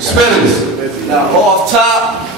Spinners. Now, off top,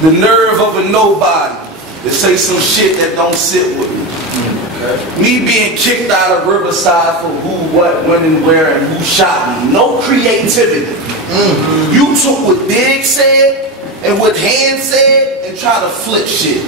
the nerve of a nobody to say some shit that don't sit with me. Me being kicked out of Riverside for who, what, when, and where, and who shot me. No creativity. Mm-hmm. You took what Dig said and what Hand said and try to flip shit.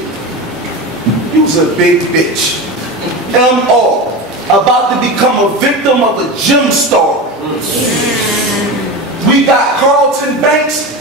You was a big bitch. M.R. About to become a victim of a gym star. Mm. We got Carlton Banks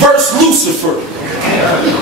versus Lucifer.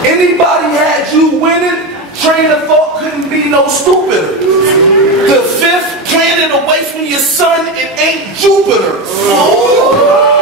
Anybody had you winning, train of thought couldn't be no stupider. The fifth planet away from your sun, it ain't Jupiter. Oh,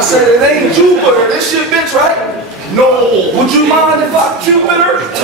I said it ain't Jupiter. This shit bitch, right? No. Would you mind if I Jupiter?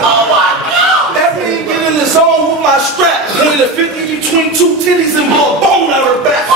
Oh that mean get in the zone with my strap. Point a 50 between two titties and blow a bone out her back.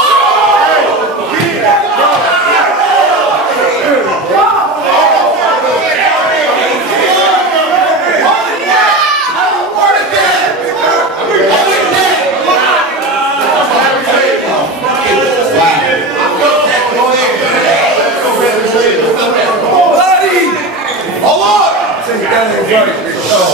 Bloody!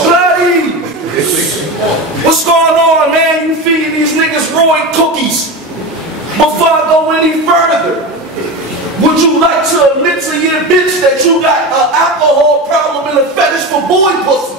Bloody! What's going on, man? You feeding these cookies. Before I go any further, would you like to admit to your bitch that you got an alcohol problem and a fetish for boy pussy?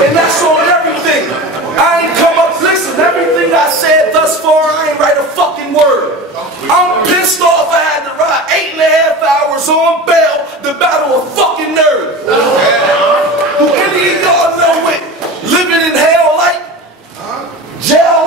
And that's on everything. I ain't come up, listen, everything I said thus far, I ain't write a fucking word. I'm pissed off I had to ride eight and a half hours on bail to battle a fucking nerd. Do any of y'all know it? Living in hell like? Jail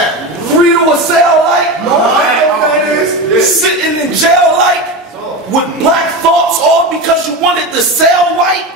life? Free to a cell like? No. Sitting in jail like? With black thoughts all because you wanted to sell white?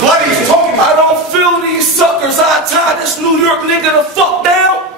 Bloody. I don't feel these suckers. I tie this New York nigga the fuck down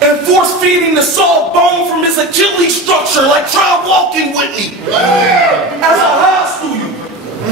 and force feeding the saw bone from his Achilles structure like try walking with me. As a hostile you.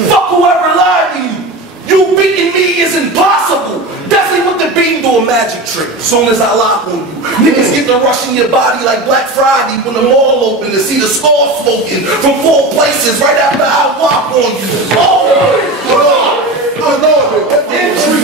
Fuck whoever lied to you. You beating me is impossible. Definitely with the beam do a magic trick. Soon as I lock on you, niggas get to rushing your body like Black Friday when the mall open to see the skull smoking from four places right after I walk on you. Oh, entry.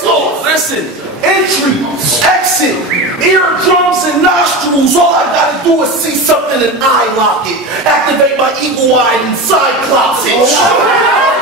So listen, entry, exit, eardrums and nostrils. All I gotta do is see something and eye lock it. Activate my eagle eye and cyclops it.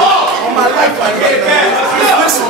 Oh, on my life like that. Listen,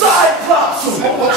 cyclops.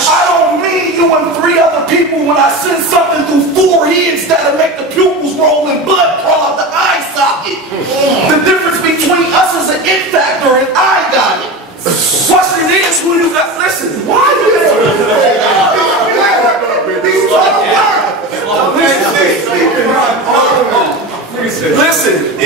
I don't mean you and three other people when I send something through four heads that'll make the pupils roll and blood crawl out the eye socket. The difference between us is an it factor and I got it. Question is who you got. Listen, why do you Listen,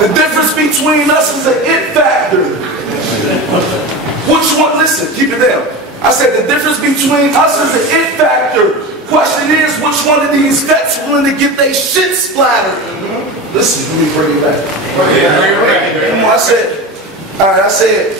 the difference between us is an it factor. Which one? Listen, keep it down. I said the difference between us is the it factor. Question is, which one of these vets willing to get their shit splattered? Mm-hmm. Listen, let me bring it back. Come on, I said, all right, I said,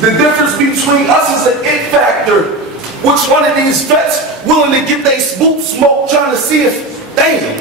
the difference between us is the it factor. Which one of these vets willing to get their spook smoke trying to see if, damn.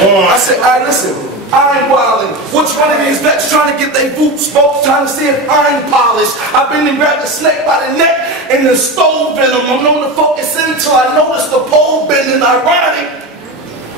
I said, all right, listen, I'm wildin'. Which one of these vets trying to get their boot smoked, trying to see if I'm polished? I've been and grabbed the snake by the neck and the stove venom. I'm known to focus in until I notice the pole bending ironic.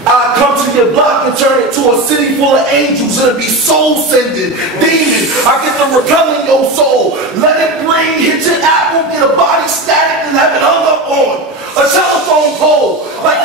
I come to your block and turn it to a city full of angels. It'll be soul sending, demons. I get to repelling your soul. Let it bring, hit your apple, get a body static, and have it hung up on. A telephone pole, like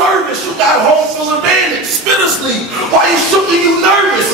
service. You got home field advantage, spitter sleep. Why you shooting you nervous?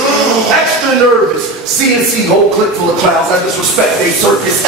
Extra nervous. CNC, whole clip full of clowns. I disrespect they circus.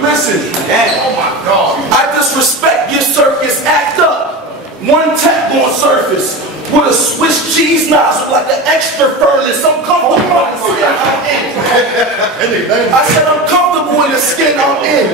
Listen, Oh my God. I disrespect your circus. Act up. One tap on surface with a Swiss cheese nozzle like an extra furnace. I'm comfortable in the skin I'm in. I said I'm comfortable in the skin I'm in.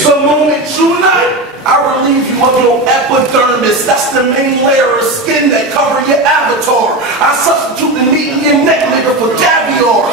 The moment you not, I relieve you of your epidermis. That's the main layer of skin that cover your avatar. I substitute the meat in your neck, nigga, for caviar.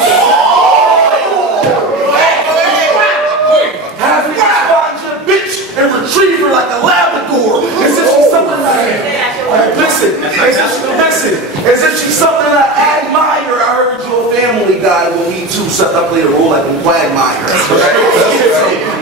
Have you find your bitch and retrieve her like a Labrador. Something I listen, listen, as if she's something I admire. I heard you a family guy with me too, so I played a role like quagmire.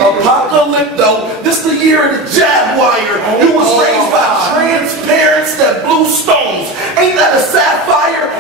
Apocalypto, this the year of the Jaguar. You was raised by trans parents that blew stones. Ain't that a sapphire?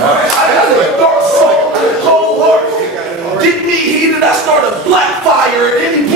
I got a dark soul, cold heart. Get me heated, I start a black fire at any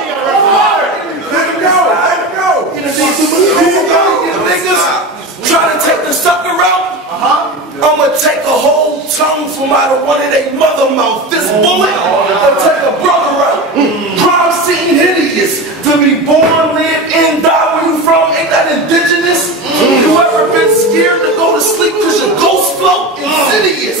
from out of one of their mother mouth. This bullet will take a brother out. Crime scene hideous. To be born, live, and die where you from. Ain't that indigenous? Mm. You ever been scared to go to sleep because your ghost float? Insidious.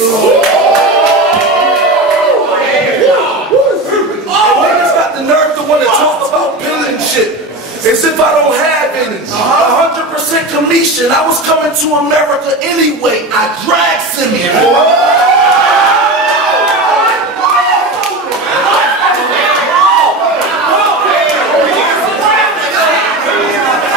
And niggas got the nerve to want to talk about penmanship. As if I don't have any. 100% commission. I was coming to America anyway. I dragged Simeon.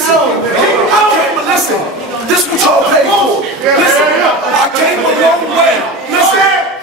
Listen, I came, but listen, this what y'all paid for. Listen, I came a long way. Listen,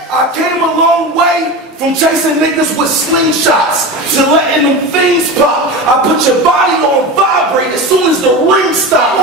I came a long way from chasing niggas with slingshots to letting them things pop. I put your body on vibrate as soon as the ring stop.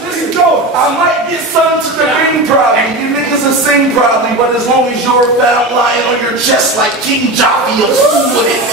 Listen, go. I might get some to the ring probably. You niggas will sing probably, but as long as you're found lying on your chest like King Joffrey, you'll fool with it.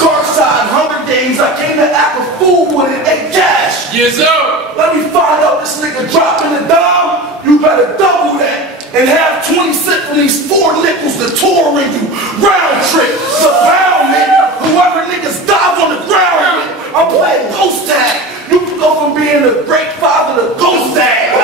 Dark side, Hunger Games, I came to act a fool with it. Hey, Cash. Yes, sir. Let me find out this nigga dropping the dime. You better double that and have 20 cents for these four nickels to tour in you. Round trip, the pound nigga. Whoever niggas dive on the ground with. I'm playing ghost tag. You can go from being a great father to ghost tag.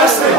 Listen.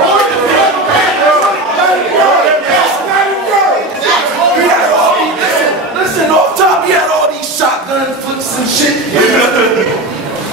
He had all these, listen, listen, off top, he had all these shotgun flips and shit.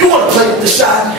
You wanna play with the shot?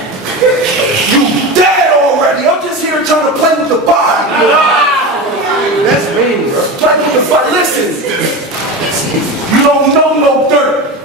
You dead already. I'm just here trying to play with the body. That's mean, bro. Play with the body. Listen, you don't know no dirt.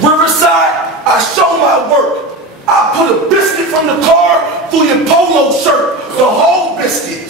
Riverside, I show my work. I put a biscuit from the car through your polo shirt, the whole biscuit.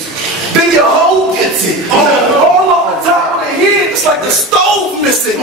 Then your hoe gets it. All on the top of the head, it's like the stove missing.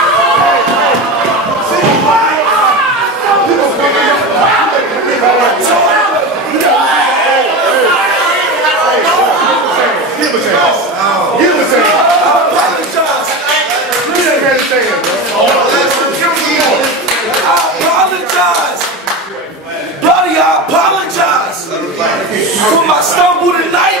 I apologize. I apologize. Bloody, I apologize for my stumble tonight.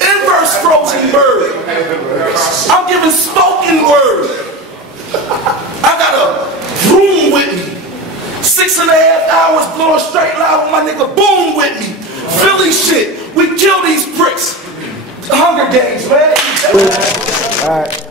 Inverse frozen bird. I'm giving spoken word. I got a broom with me. Six and a half hours blowing straight loud with my nigga Boom with me. Philly shit. We kill these pricks. Hunger Games, man. Alright.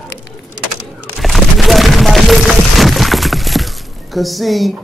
You ready, my nigga? Cause see,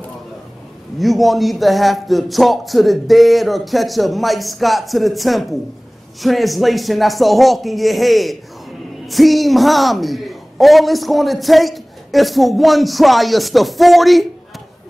you gonna either have to talk to the dead or catch a Mike Scott to the temple. Translation, that's a hawk in your head. Team Hami. All it's gonna take is for one trius. The 40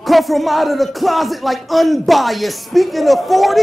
come from out of the closet like unbiased. Speaking of 40,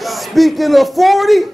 speaking of 40,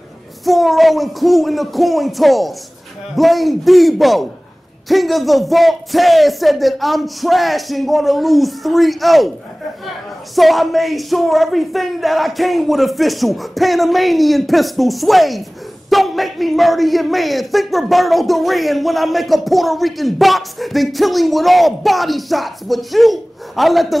4-0 including the coin toss. Blame Debo. King of the Vault Ted said that I'm trash and gonna lose 3-0. So I made sure everything that I came with official. Panamanian pistol, swave. Don't make me murder your man. Think Roberto Duran when I make a Puerto Rican box, then kill him with all body shots. But you, I let the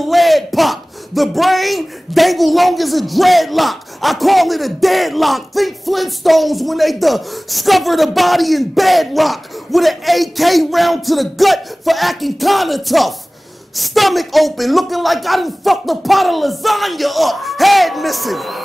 lead pop. The brain dangle long as a dreadlock. I call it a deadlock. Think Flintstones when they discover the body in bedrock with an AK round to the gut for acting kinda tough. Stomach open, looking like I done fucked a pot of lasagna up. Head missing.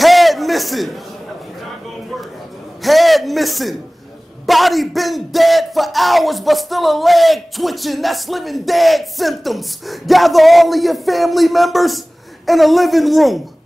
Head missing. Head missing. Body been dead for hours, but still a leg twitching. That's living dead symptoms. Gather all of your family members in a living room.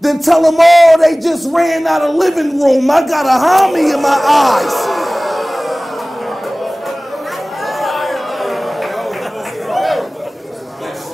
Then tell them all they just ran out of living room. I got a homie in my eyes.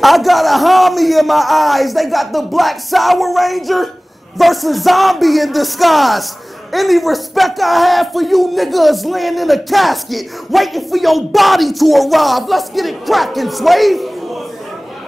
I got a homie in my eyes. They got the Black Sour Ranger versus Zombie in disguise. Any respect I have for you niggas laying in a casket, waiting for your body to arrive. Let's get it cracking, Swave.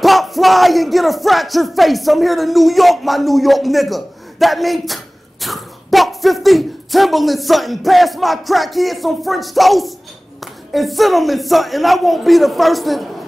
Pop fly and get a fractured face. I'm here to New York, my New York nigga. That means buck 50, Timberland something. Pass my crackhead some French toast and cinnamon something. I won't be the first to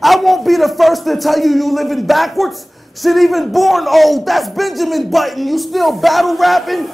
I won't be the first to tell you you living backwards. Shit, even born old. That's Benjamin Button. You still battle rapping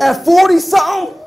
at 40 something?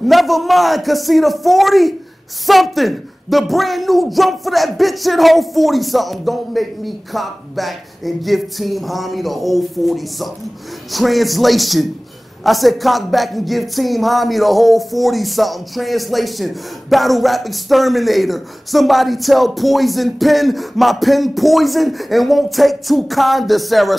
Never mind, cause see the 40 something. The brand new jump for that bitch shit whole 40 something. Don't make me cock back and give Team Hami the whole 40 something. Translation. I said cock back and give Team Hami the whole 40 something. Translation. Battle rap exterminator. Somebody tell Poison Pen my pen poison and won't take too kind Sarah.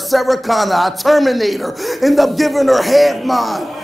Sarah Connor, a Terminator. End up giving her head mine.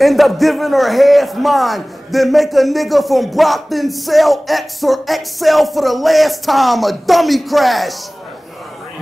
end up giving her half mine, then make a nigga from Brockton sell X or XL for the last time, a dummy crash.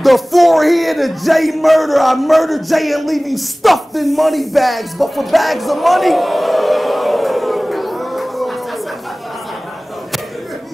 The forehead of Jay murder, I murdered Jay and leave him stuffed in money bags, but for bags of money,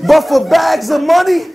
but for bags of money,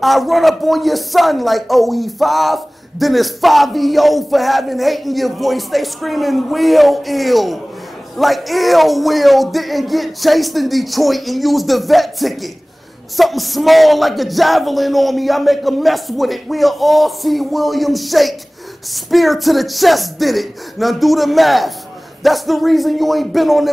I run up on your son like OE5, then it's 5EO for having hate in your voice. They screaming real ill. Like Ill Will didn't get chased in Detroit and used the vet ticket. Something small like a javelin on me, I make a mess with it. We'll all see William shake. Spear to the chest did it. Now do the math. That's the reason you ain't been on the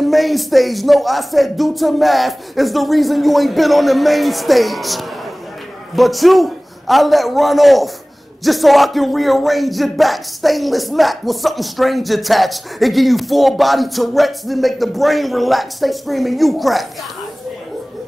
main stage. No, I said due to math is the reason you ain't been on the main stage. But you, I let run off just so I can rearrange your back. Stainless mat with something strange attached and give you full body Tourette's, then make the brain relax. Stay screaming, you crack.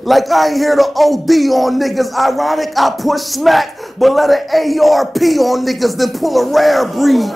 Like I ain't here to OD on niggas. Ironic, I push smack, but let an ARP on niggas, then pull a rare breed.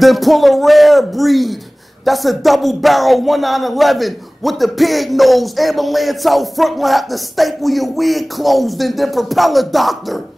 then pull a rare breed. That's a double barrel 1911 with the pig nose. Ambulance out front will have to staple your wig closed and then propeller doctor.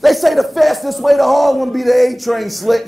They say the fastest way to Harlem be the A train slick.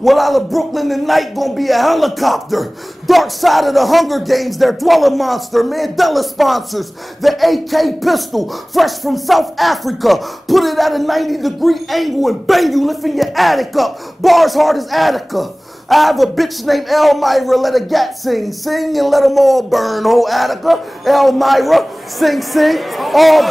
Well, out of Brooklyn tonight gonna be a helicopter. Dark side of the Hunger Games, their dweller monster. Mandela sponsors the AK pistol, fresh from South Africa. Put it at a 90 degree angle and bang you, lifting your attic up. Bars hard as Attica. I have a bitch named Elmira, let a gat sing. Sing and let them all burn. Oh, Attica, Elmira, sing, sing, all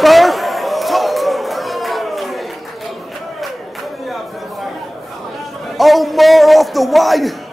burn. Oh, Omar off the wire.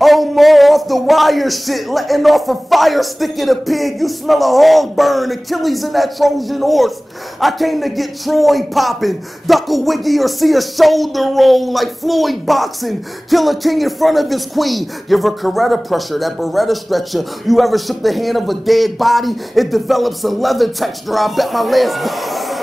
Oh, Omar off the wire shit, letting off a fire stick at a pig. You smell a hog burn, Achilles in that Trojan horse. I came to get Troy popping, duck a wiggy or see a shoulder roll like Floyd boxing. Kill a king in front of his queen. Give her Coretta pressure, that Beretta stretcher. You ever shook the hand of a dead body? It develops a leather texture. I bet my last.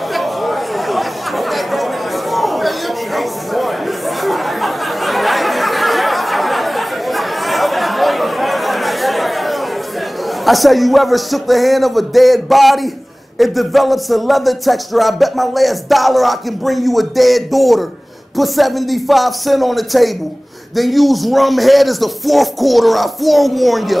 I said, you ever shook the hand of a dead body? It develops a leather texture. I bet my last dollar I can bring you a dead daughter. Put 75 cent on the table. Then use rum head as the fourth quarter. I forewarn you.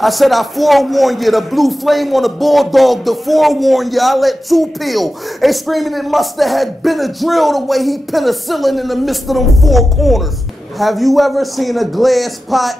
I said, I forewarn you, the blue flame on the bulldog, the forewarn you, I let two peel. They screaming it must have had been a drill the way he penicillin in the midst of them four corners. Have you ever seen a glass pot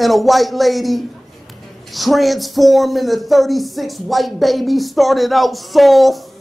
and a white lady transform into 36 white babies? Started out soft,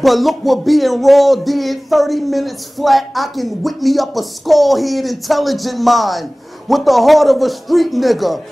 but look what being raw did. 30 minutes flat, I can whip me up a skull head, intelligent mind with the heart of a street nigga.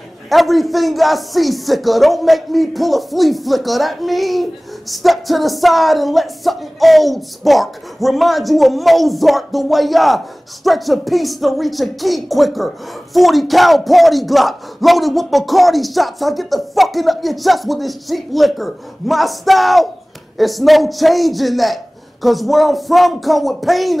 Everything I see sicker. Don't make me pull a flea flicker. That mean Step to the side and let something old spark. Remind you of Mozart the way I stretch a piece to reach a key quicker. 40 cal party glock loaded with Bacardi shots. I get the fucking up your chest with this cheap liquor. My style, it's no change in that. Because where I'm from come with pain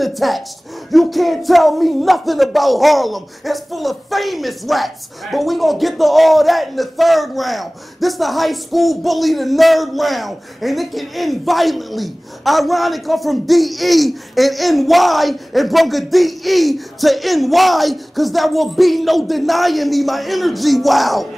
attached. You can't tell me nothing about Harlem. It's full of famous rats. But we going to get to all that in the third round. This the high school bully, the nerd round. And it can end violently. Ironic, I'm from DE and NY and brought a DE to NY because there will be no denying me my energy. Wow.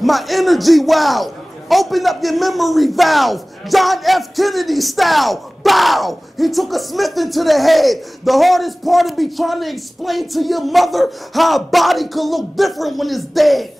My energy, wow. Open up your memory valve. John F. Kennedy style. Bow. He took a Smith into the head. The hardest part of be trying to explain to your mother how a body could look different when it's dead.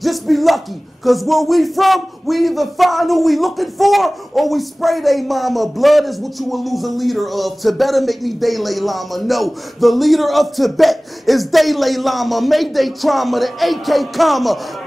Just be lucky. Because where we from, we either find who we looking for or we spray they mama. Blood is what you will lose a leader of. Tibet make me Dalai Lama. No, the leader of Tibet is Dalai Lama. Mayday trauma, the AK comma.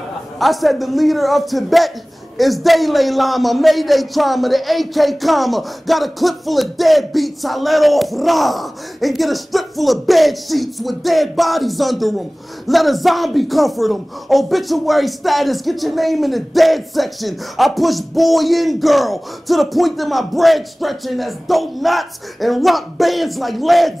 I said the leader of Tibet is Dalai Lama, Mayday trauma, the AK comma. Got a clip full of dead beats. I let off rah and get a strip full of bed sheets with dead bodies under them. Let a zombie comfort them. Obituary status, get your name in the dead section. I push boy in girl to the point that my bread stretching as dope knots and rock bands like Led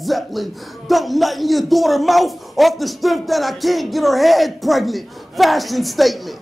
Zeppelin. Dump nut in your daughter mouth off the strength that I can't get her head pregnant. Fashion statement.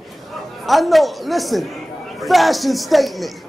I know, listen, fashion statement.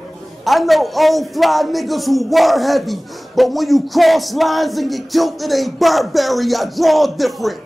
I know old fly niggas who were heavy, but when you cross lines and get killed, it ain't Burberry. I draw different.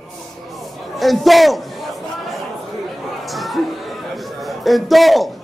And dog, and dog,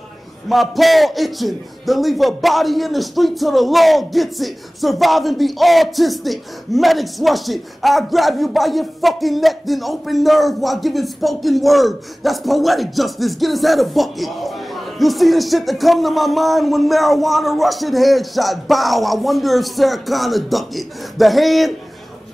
my paw itching to leave a body in the street till the law gets it. Surviving be autistic. Medics rush it. I grab you by your fucking neck, then open nerve while giving spoken word. That's poetic justice. Get his head a bucket. You see the shit that come to my mind when marijuana rush it, headshot. Bow. I wonder if Sarah Connor duck it. The hand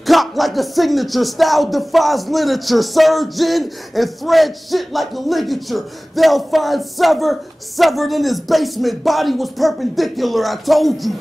Cocked like a signature, style defies literature. Surge in and thread shit like a ligature. They'll find Sevah, severed in his basement. Body was perpendicular, I told you.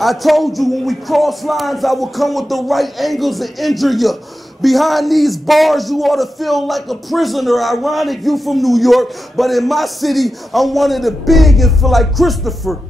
I told you when we cross lines, I will come with the right angles and injure you. Behind these bars, you ought to feel like a prisoner. Ironic, you from New York, but in my city, I'm one of the big and feel like Christopher.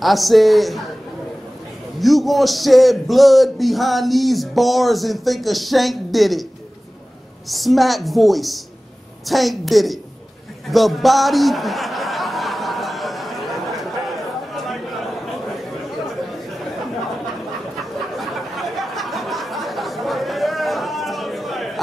I said, You gonna shed blood behind these bars and think a shank did it. Smack voice. Tank did it. The body.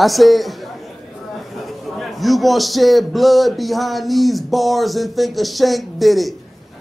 I said, you gonna shed blood behind these bars and think a shank did it.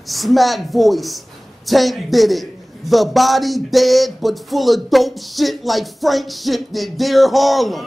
Smack voice. Tank did it. The body dead but full of dope shit like Frank shipped it. Dear Harlem.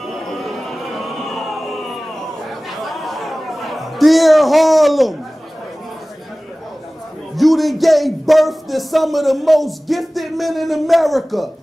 Dear Harlem. You done gave birth to some of the most gifted men in America.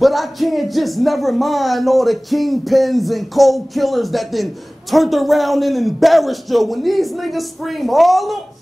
But I can't just never mind all the kingpins and cold killers that then turned around and embarrassed you. When these niggas scream Harlem,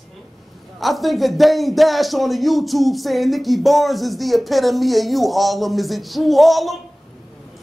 I think of Dame Dash on the YouTube saying Nicky Barnes is the epitome of you, Harlem. Is it true, Harlem?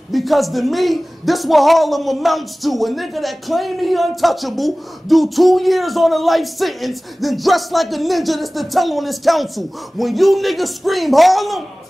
Because to me, this what Harlem amounts to. A nigga that claim he untouchable, do two years on a life sentence, then dress like a ninja that's to tell on his counsel. When you niggas scream Harlem,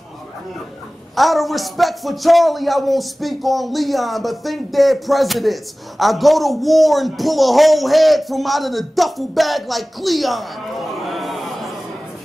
out of respect for Charlie, I won't speak on Leon, but think dead presidents. I go to war and pull a whole head from out of the duffel bag like Cleon.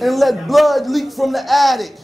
And let blood leak from the attic.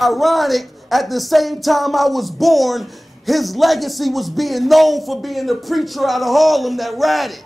Ironic, at the same time I was born, his legacy was being known for being the preacher out of Harlem that ratted.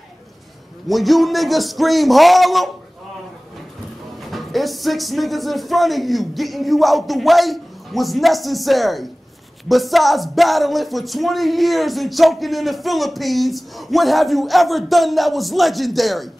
When you niggas scream Harlem, it's six niggas in front of you. Getting you out the way was necessary. Besides battling for 20 years and choking in the Philippines, what have you ever done that was legendary?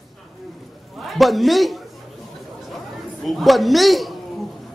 But me? But me?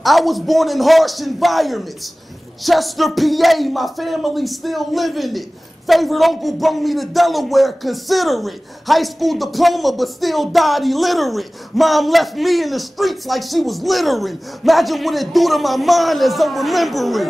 I was born in harsh environments. Chester, PA, my family still live in it. Favorite uncle brought me to Delaware, considerate. High school diploma, but still died illiterate. Mom left me in the streets like she was littering. Imagine what it do to my mind as I'm remembering.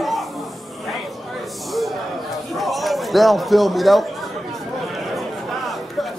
They don't feel me though.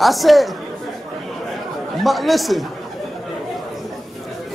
I said, my, listen.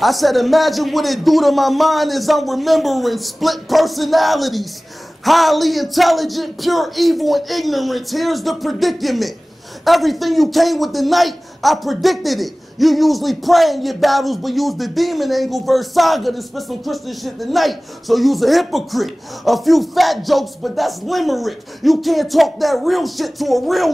I said, imagine what it do to my mind as I'm remembering split personalities. Highly intelligent, pure evil, and ignorance. Here's the predicament. Everything you came with tonight, I predicted it. You usually pray in your battles, but use the demon angle verse saga to spit some Christian shit tonight. So use a hypocrite. A few fat jokes, but that's limerick. You can't talk that real shit to a real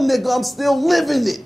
nigga. I'm still living it.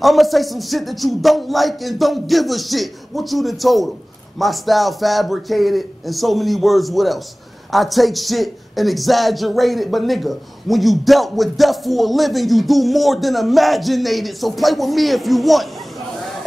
I'ma say some shit that you don't like and don't give a shit. What you done told him? My style fabricated and so many words, what else? I take shit and exaggerated, but nigga, when you dealt with death for a living, you do more than imagine it. So play with me if you want.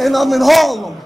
And I'm in Harlem,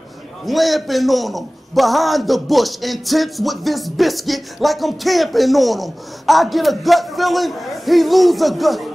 lamping on them, behind the bush, intense with this biscuit like I'm camping on them. I get a gut feeling, he lose a gut.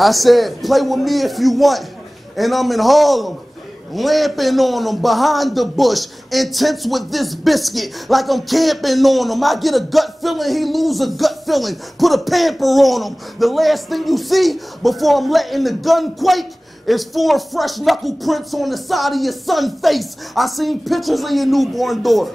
I said, play with me if you want. And I'm in Harlem, lamping on them behind the bush, intense with this biscuit, like I'm camping on them. I get a gut feeling, he lose a gut feeling. Put a pamper on him. The last thing you see before I'm letting the gun quake is four fresh knuckle prints on the side of your son's face. I seen pictures of your newborn daughter.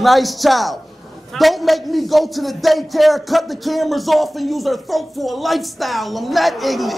Nice child. Don't make me go to the daycare, cut the cameras off, and use her throat for a lifestyle. I'm not ignorant.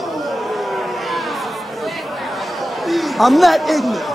I'm not ignorant.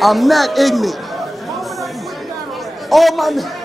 I'm not ignorant. All my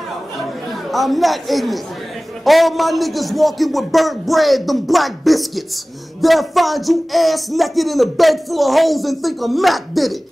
I'm not ignorant. All my niggas walking with burnt bread, them black biscuits. They'll find you ass naked in a bed full of holes and think a Mac did it.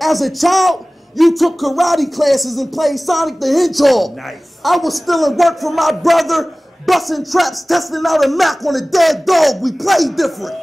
As a child, you took karate classes and played Sonic the Hedgehog. Nice. I was still in work for my brother, busting traps, testing out a Mac on a dead dog. We played different.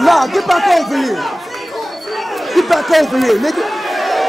Nah, get back over here. Get back over here, nigga.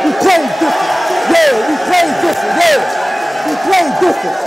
We play different. Yeah, we play different. Yeah. We play different.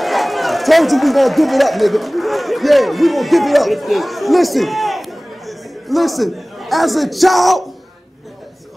Told you we gonna give it up, nigga. Yeah, we gonna give it up. Listen, listen. As a child,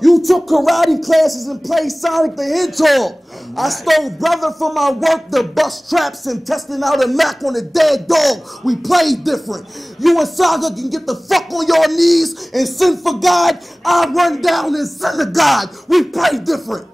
you took karate classes and played Sonic the Hedgehog. I stole brother for my work, the bus traps, and testing out a Mac on a dead dog. We played different. You and Saga can get the fuck on your knees and sin for God. I run down and sin to God. We play different.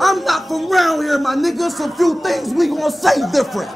I'm not from around here, my niggas. A few things we gonna say different.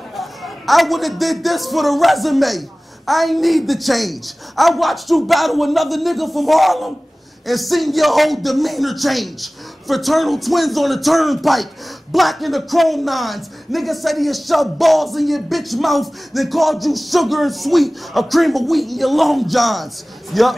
I would have did this for the resume. I ain't need the change. I watched you battle another nigga from Harlem and seeing your whole demeanor change. Fraternal twins on the turnpike, black in the chrome nines. Nigga said he had shoved balls in your bitch mouth, then called you sugar and sweet, a cream of wheat in your long johns. Yup.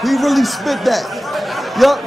He really spit that. Yup.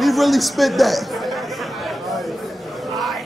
He really spit that.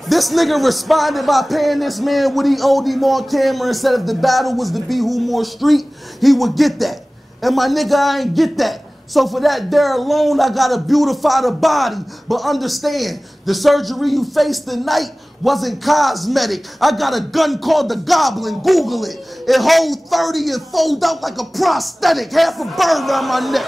This nigga responded by paying this man what he owed him on camera and said if the battle was to be Who More Street, he would get that. And my nigga, I ain't get that. So for that there alone, I gotta beautify the body. But understand, the surgery you faced tonight wasn't cosmetic. I got a gun called the Goblin. Google it. It holds 30 and fold out like a prosthetic. Half a bird around my neck.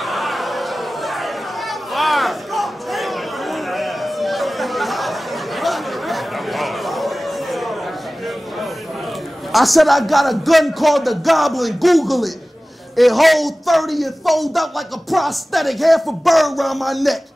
I said I got a gun called the Goblin. Google it. It hold 30 and fold out like a prosthetic, half a bird around my neck.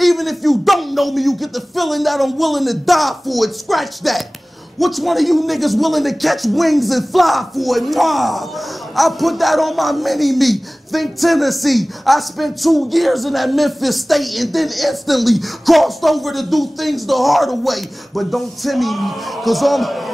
Even if you don't know me, you get the feeling that I'm willing to die for it. Scratch that. Which one of you niggas willing to catch wings and fly for it? Nah. I put that on my mini me. Think Tennessee. I spent two years in that Memphis state and then instantly crossed over to do things the harder way. But don't Timmy me, cause I'm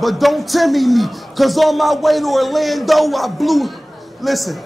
but don't Timmy me, cause on my way to Orlando, I blew. Listen.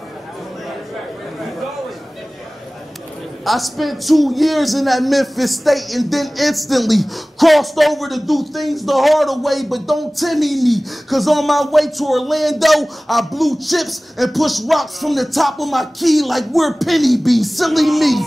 I spent two years in that Memphis state and then instantly crossed over to do things the harder way, but don't Timmy me, cause on my way to Orlando, I blew chips and pushed rocks from the top of my key like we're penny B. Silly me.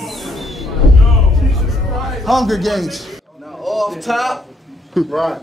Hunger Games. Now off top, Right.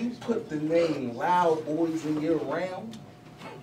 You put the name Loud Boys in your round,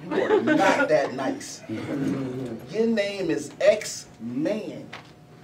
you are not that nice. Your name is X-Man,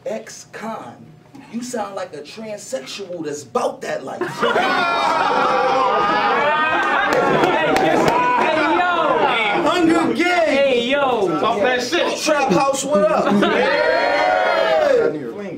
X-Con. You sound like a transsexual that's about that life. Hey yo! Hunger Games! Hey yo! Talk that shit. Trap House, what up?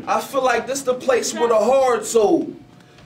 I feel like this the place with a hard soul.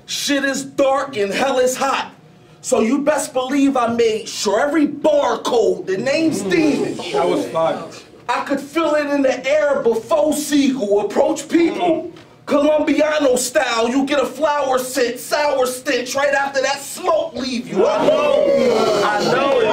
Shit is dark and hell is hot. So you best believe I made sure every barcode, the name's mm. Demon. That was fun. I could feel it in the air before Siegel approached people. Colombiano style, you get a flower scent, sour stench. Right after that smoke leave you. I know. I know it.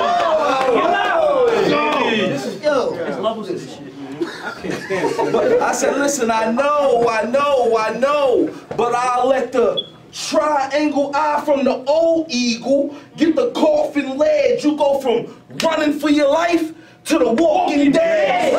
But I said, listen, I know, I know, I know, but I'll let the triangle eye from the old eagle get the coffin ledge. You go from running for your life to the walking dead.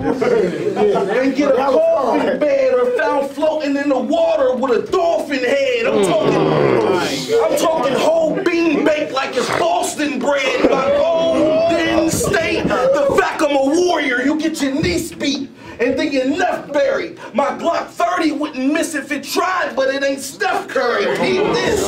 and get a coffin bed or found floating in the water with a dolphin head. I'm talking, I'm talking whole bean baked like it's Boston bread. My golden state. The fact I'm a warrior, you get your niece beat. And then your neck buried. My Glock 30 wouldn't miss if it tried, but it ain't Steph Curry. Keep this.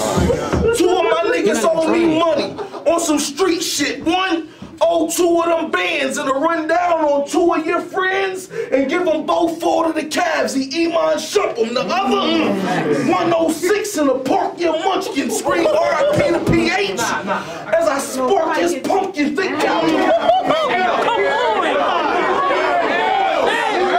Two of my niggas owe me money on some street shit. One, owe two of them bands and a run down on two of your friends and give them both four to the Cavs. The Iman Shump 'em. The other, mm, 106 in the park, your munchkin scream RIP to PH as I spark his pumpkin thick The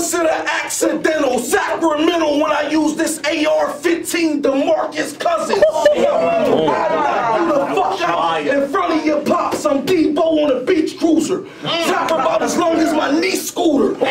of accidental, sacramental when I use this AR-15 DeMarcus Cousins. I knock you the fuck out in front of your pops. I'm Debo on a beach cruiser. Chop about as long as my knee scooter. God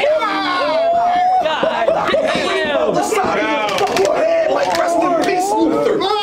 damn! The side of your fucking head like rest in peace, Luther.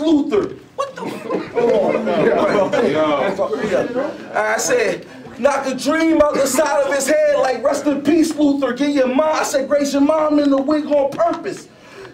Luther. What the? I said, knock a dream out the side of his head like rest in peace, Luther. Get your mom. I said, grace your mom in the wig on purpose.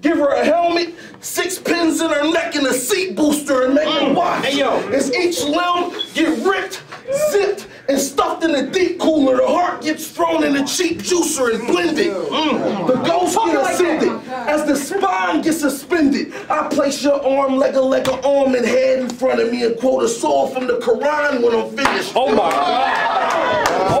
Give her a helmet, six pins in her neck, and a seat booster, and make her watch. Hey, yo. As each limb get ripped, zipped, and stuffed in a deep cooler, the heart gets thrown in a cheap juicer and blended. Mm. The ghost get ascended. As the spine gets suspended, I place your arm like a like a arm and head in front of me and quote a soul from the Quran when I'm finished. Oh my God. Oh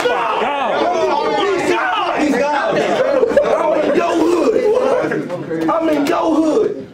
my God. He's God. He's God. I'm in your hood. I'm in your hood.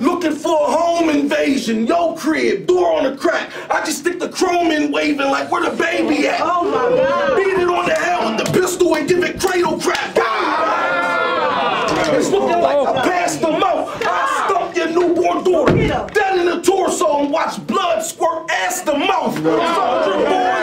Looking for a home invasion, yo crib, door on a crack. I just stick the chrome in waving like where the baby at. Oh my God. Beat it on the head with the pistol and give it cradle crack. God! It's looking like I passed them out. I stump your newborn daughter. Dead in the torso and watch blood squirt ass to mouth. Soldier boy.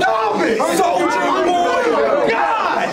Stop it. Soldier boy. God.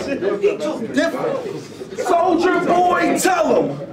Soldier boy, tell him.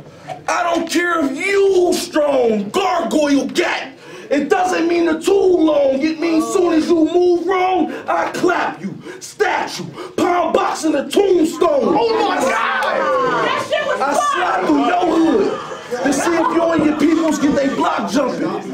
I don't care if you strong, gargoyle gat. It doesn't mean the too long. It means soon as you move wrong, I clap you, statue, pound box in a tombstone. Oh my God! That shit was I slide through your hood to see if you and your peoples get they block jumping.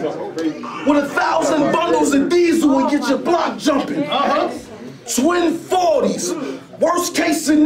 With a thousand bundles of diesel and get your block jumping. Uh huh. Twin 40s. Worst case scenario,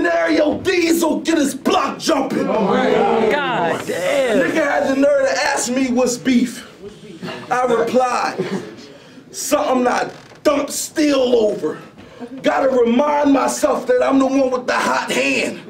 what's beef. I replied, something I dumped steel over. Gotta remind myself that I'm the one with the hot hand.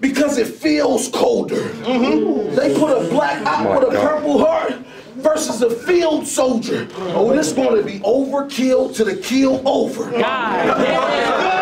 Because it feels colder. Mm-hmm. They put a black eye with a purple heart versus a field soldier. Oh, this gonna be overkill to the kill over. God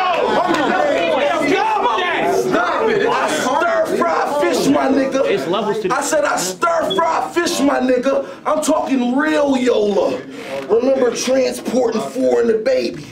Stop it. I stir fry fish, my nigga. It's levels to I said I stir fry fish, my nigga. I'm talking real Yola. Remember transporting four and the baby.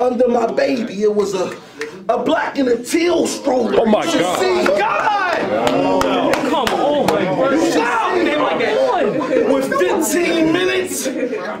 Under my baby, it was a a black and a teal stroller. Oh my You God. See, God! Come on, bro. Stop. They like that. With 15 minutes,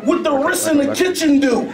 what the wrist in the kitchen do?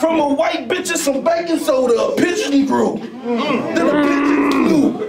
From a white bitch and some baking soda, a pigeon grew. Then a pigeon flew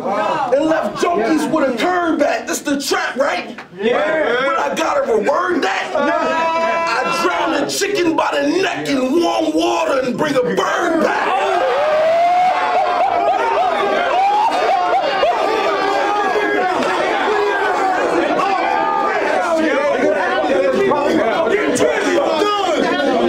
and left junkies with a curve back. This the trap, right? Yeah. But I gotta reword that. I drown a chicken by the neck in warm water and bring a bird back.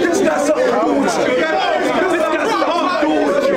This got something to do with you. This got something to do with you.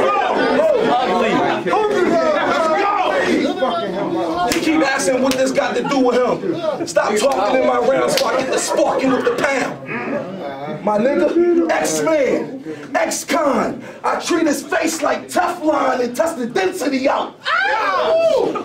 He keep asking what this got to do with him. Stop talking in my round so I get the sparking with the pound. My nigga, X-Man, X-Con. I treat his face like Teflon and test the density out.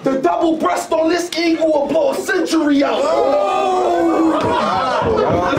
The double breast on this eagle will blow a century out. Go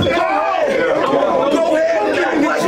ahead. Go ahead and act like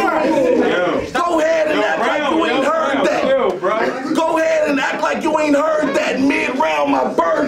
Go ahead and act like you ain't heard that. Go ahead and act like you ain't heard that mid-round my bird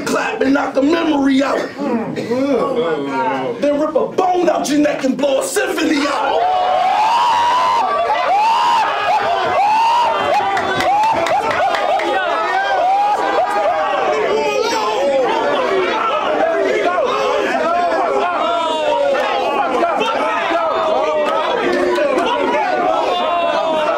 clap and knock the memory out. Mm. Oh, then rip a bone out your neck and blow a symphony out.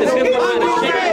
It's him behind the shit.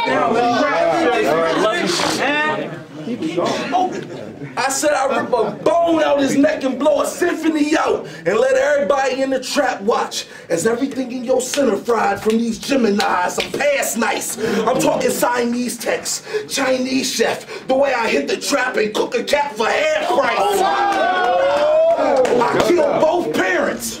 I said I rip a bone out his neck and blow a symphony out and let everybody in the trap watch as everything in your center fried from these Geminis. I'm past nice. I'm talking Siamese text, Chinese chef, the way I hit the trap and cook a cat for half price. Oh, I kill both parents.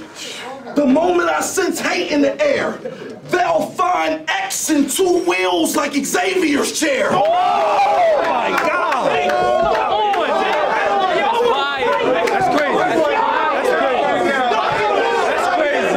The moment I sense hate in the air, they'll find X in two wheels like Xavier's chair. Oh my God. Come on, man. That's fire. That's crazy. That's crazy. That's crazy.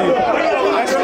That's crazy.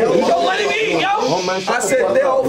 Yo, let him eat, yo. I said they'll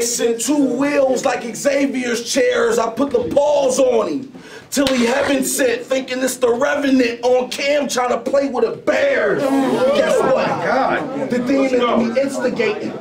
in two wheels like Xavier's chairs. I put the paws on him. Till he heaven sent, thinking it's the revenant on cam trying to play with a bear. Guess what? God, The demon be instigating.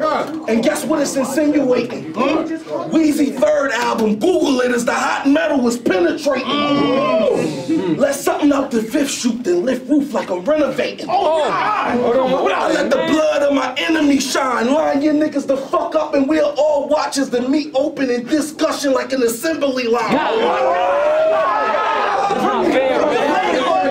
And guess what it's insinuating? Huh? Weezy third album, Google it as the hot metal was penetrating. Let something out the fifth shoot, then lift roof like I'm renovating. Oh, God! I let the blood of my enemy shine. Line your niggas the fuck up and we'll all watch as the meat open in discussion like an assembly line. It's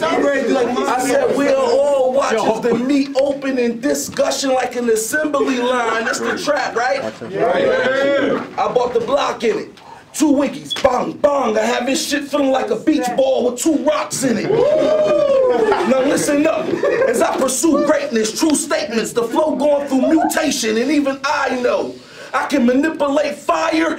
not right. I said we'll all watch as the meat open in discussion like an assembly line. That's the trap, right? I bought the block in it. Two wikis, bong, bong. I have this shit feeling like a beach ball with two rocks in it. Now listen up. As I pursue greatness, true statements, the flow going through mutation, and even I know. I can manipulate fire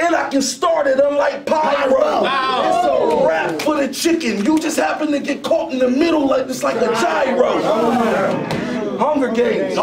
and I can start it unlike pyro. It's a rap for the chicken. You just happen to get caught in the middle like it's like a gyro. Hunger Games.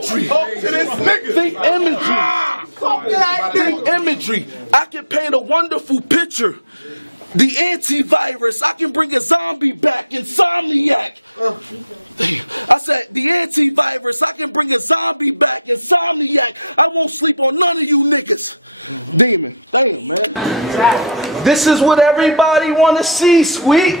This is what everybody want to see, Squeak.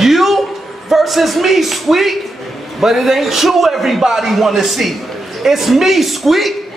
You versus me, Squeak. But it ain't true everybody want to see. It's me, Squeak.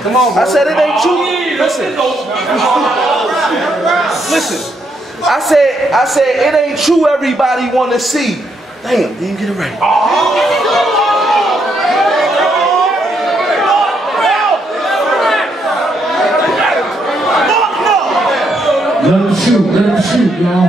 Come on, I said it ain't true. Listen. Listen. I said, I said it ain't true everybody want to see. Damn, didn't get it right. Oh. Shoot, let him shoot, y'all.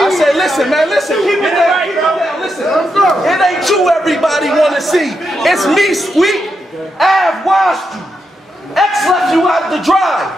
I said, listen, man, listen, keep it down, keep it down, listen. It ain't you everybody want to see. It's me, Squeak. Av washed you. X left you out the drive.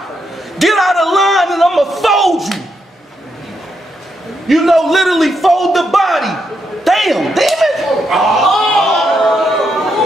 Get out of line and I'ma fold you. You know, literally fold the body. Damn, damn it. Oh.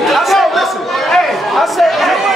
I said, listen, hey, I said, hey,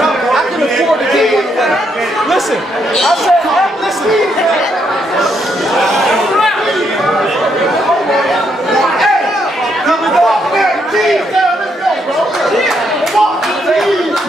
I can afford to get one away. Listen, I said, hey, listen.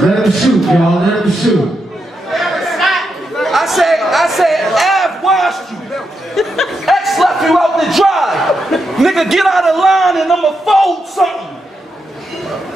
Let him shoot, y'all. Let him shoot. I said, I said, Av washed you. X left you out the drive. Nigga, get out of line and I'ma fold something.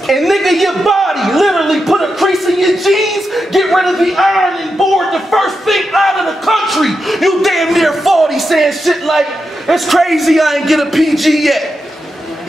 And nigga, your body literally put a crease in your jeans, get rid of the iron and board the first thing out of the country. You damn near 40 saying shit like, it's crazy I ain't get a PG yet.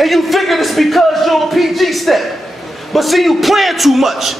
And you figure it's because you're on PG step. But see, you playing too much.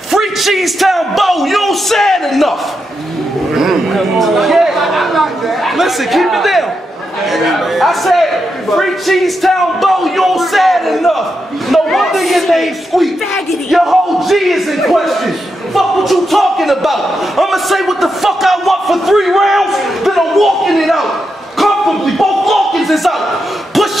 Free Cheesetown Bo, you don't say it enough. Mm. Yeah. Listen, keep it down. I said, free Cheesetown Bo, you don't sad enough. No wonder your name squeak. Your whole G is in question. Fuck what you talking about. I'ma say what the fuck I want for three rounds, then I'm walking it out. Comfortably, both Falcons is out. Push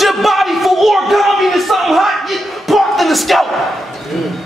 your body for origami and something hot, get parked in the scalp.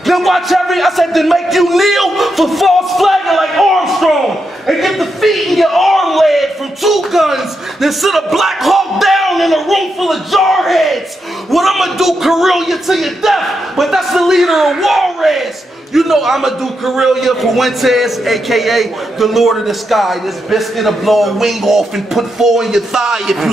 Then watch every, I said, then make you kneel for false flagging like Armstrong. And get the feet in your arm leg from two guns. Then sit a Black Hawk down in a room full of jarheads. What I'ma do, Carrillo to your death. But that's the leader of Juarez. You know I'ma do for Fuentes, aka the Lord of the Sky. This biscuit will blow a wing off and put four in your thigh. If you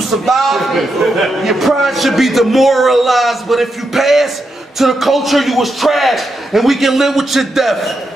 survive, your pride should be demoralized. But if you pass, to the culture you was trash and we can live with your death.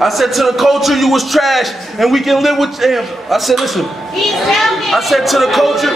I said to the culture you was trash and we can live with him. I said listen. I said to the culture.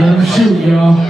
Let him shoot, y'all.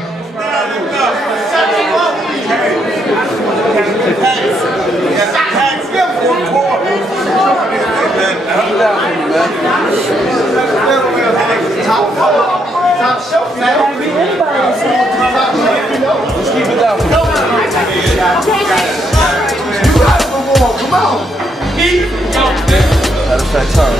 Let's keep it down.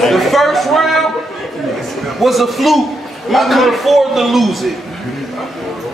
The first round was a fluke. I could afford to lose it.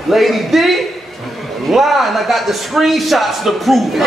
Lady D, lying. I got the screenshots to prove it.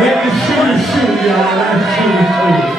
Let the shooter shoot, y'all. Let the shooter shoot.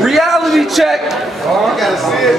Reality check. Check.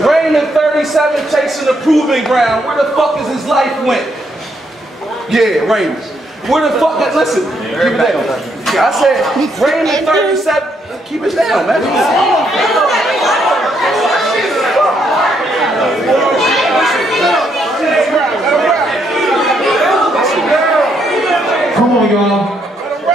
Raymond 37 chasing the proving ground. Where the fuck is his life went? Yeah, Raymond. Where the fuck is, listen, keep it down. I said, Raymond 37, keep it down, man. Come on, y'all.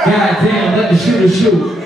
God damn, let the shooter shoot.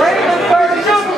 Raymond 37,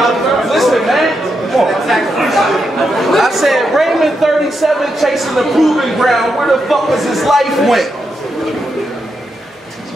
Listen, man. I said Raymond 37 chasing the proving ground. Where the fuck was his life went?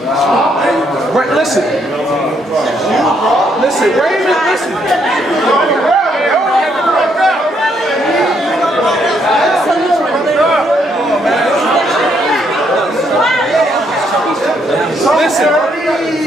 Right, listen. Listen, Raymond, listen. Listen,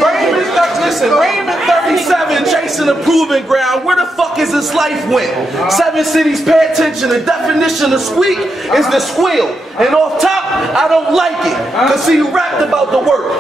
Raymond, listen, Raymond 37 chasing the proving ground. Where the fuck is his life went? Seven cities, pay attention. The definition of squeak is the squeal. And off top, I don't like it. Cause see, you rapped about the work.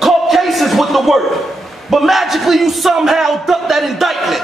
Caught cases with the work. But magically you somehow ducked that indictment.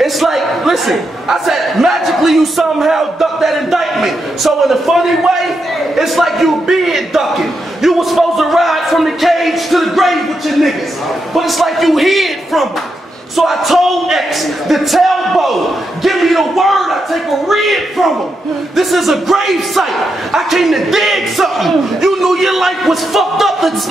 It's like, listen, I said, magically you somehow ducked that indictment. So in a funny way, it's like you being ducking. You were supposed to ride from the cage to the grave with your niggas. But it's like you hid from them. So I told X, the tailbone, give me the word, I take a rib from him. This is a grave site. I came to dig something. You knew your life was fucked up the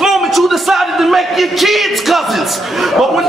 moment you decided to make your kids cousins. But when,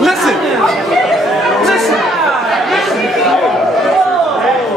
listen, listen,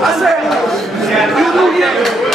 I said, you knew your,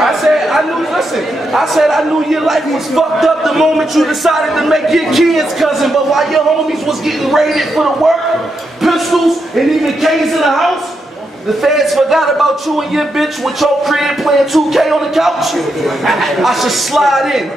I said, I knew, listen, I said I knew your life was fucked up the moment you decided to make your kids cousin, but while your homies was getting raided for the work, pistols, and even K's in the house, the feds forgot about you and your bitch with your crib playing 2K on the couch. I should slide in,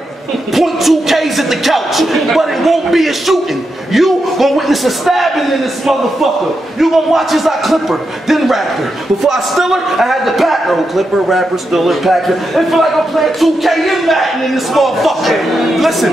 point 2Ks at the couch, but it won't be a shooting. You gonna witness a stabbing in this motherfucker. You gonna watch as I clip her, then rap her. Before I steal her, I had to pack her. Clipper, rapper, stiller, packer. It feel like I'm playing 2K in Madden in this motherfucker. Listen,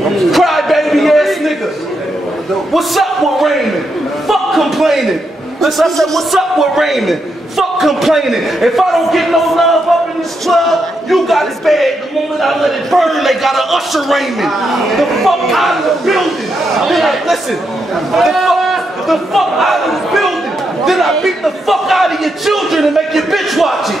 crybaby ass nigga. What's up with Raymond? Fuck complaining. Listen, I said, what's up with Raymond? Fuck complaining. If I don't get no love up in this club, you got it bad. The moment I let it burn, they gotta usher Raymond. The fuck out of the building. Then I, listen, the fuck, the fuck out of the building. Then I beat the fuck out of your children and make your bitch watch it.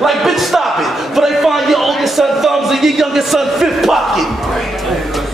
Like, bitch, stop it. For they find your oldest son thumbs and your youngest son fifth pocket.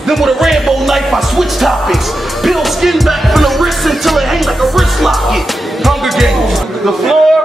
Then with a Rambo knife, I switch topics. Peel skin back from the wrist until it hangs like a wrist locket. Hunger Games. The floor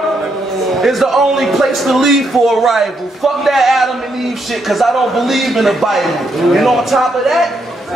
is the only place to leave for a rival. Fuck that Adam and Eve shit, cause I don't believe in the Bible. And on top of that,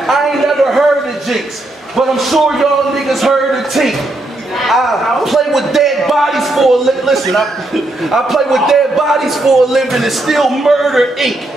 I ain't never heard of Jinx. But I'm sure y'all niggas heard of Tink. I play with dead bodies for a living. Listen, I, I play with dead bodies for a living and still murder ink.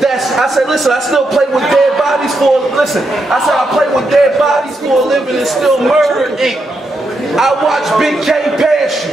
That's, I said, listen, I still play with dead bodies for, listen, I said I play with dead bodies for a living and still murder ink. I watch Big K pass you,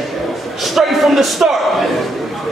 straight from the start.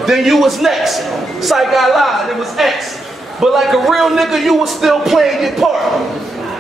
Then you was next. Psych, I lied, it was X. But like a real nigga, you was still playing your part.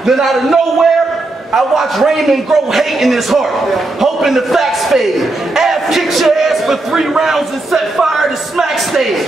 Then out of nowhere, I watched Raymond grow hate in his heart, hoping the facts fade. Av kicked your ass for three rounds and set fire to smack stage.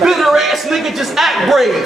Bitter ass nigga just act brave.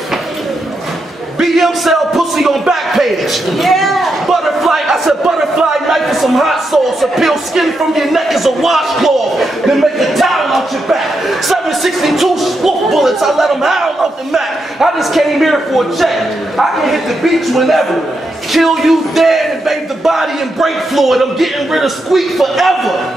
BM sell pussy on back page. Yeah. Butterfly, I said butterfly knife with some hot sauce. A peel skin from your neck is a washcloth. Then make a towel out your back. 762 wolf bullets, I let them howl out the Mac. I just came here for a check. I can hit the beach whenever. Kill you dead and bathe the body in brake fluid. I'm getting rid of squeak forever.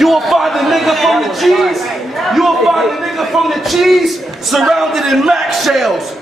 You will find a nigga from the cheese. You will find a nigga from the cheese surrounded in Mac shells.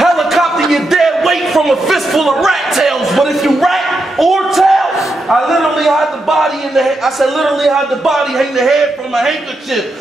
Helicopter your dead weight from a fistful of rat tails. But if you rat or tails, I literally hide the body in the head. I said literally hide the body, hang the head from a handkerchief.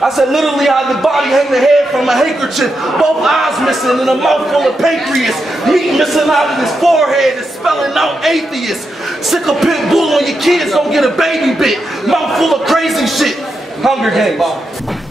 I said literally hide the body, hang the head from a handkerchief. Both eyes missing and a mouthful of pancreas. Meat missing out of his forehead is spelling out atheist. Sick of pit bull on your kids, don't get a baby bit. Mouthful of crazy shit. Hunger Games.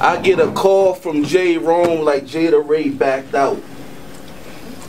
I get a call from Jay Rome like Jada Ray backed out.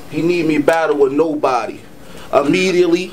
He need me battle with nobody. Immediately,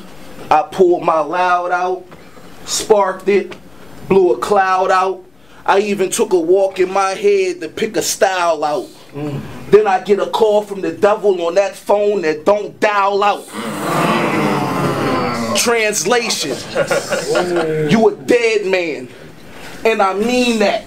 I pulled my loud out, sparked it, blew a cloud out. I even took a walk in my head to pick a style out. Then I get a call from the devil on that phone that don't dial out. Translation. You a dead man. And I mean that.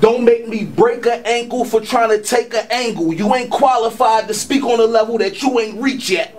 Don't make me break an ankle for trying to take an angle. You ain't qualified to speak on a level that you ain't reach yet.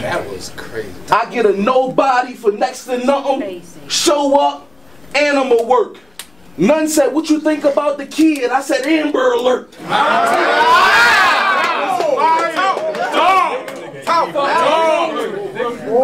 That was crazy. I get a nobody for next to nothing. Show up, and I'ma work. None said, what you think about the kid? I said, Amber Alert.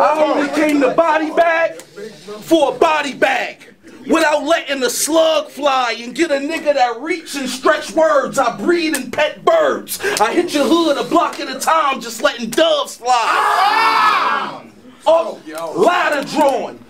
I only came to body bag for a body bag. Without letting the slug fly and get a nigga that reach and stretch words. I breed and pet birds. I hit your hood a block at a time, just letting doves fly. Ah! Oh, ladder drawing.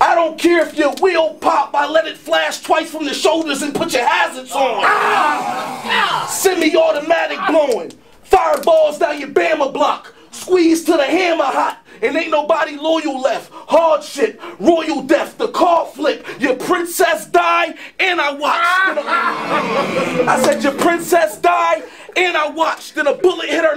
I don't care if your wheel pop, I let it flash twice from the shoulders and put your hazards on. Ah! Semi-automatic blowing. Fireballs down your Bama block. Squeeze to the hammer hot. And ain't nobody loyal left. Hardship, royal death, the car flip. Your princess died, and I watched. I said your princess died, and I watched. Then a bullet hit her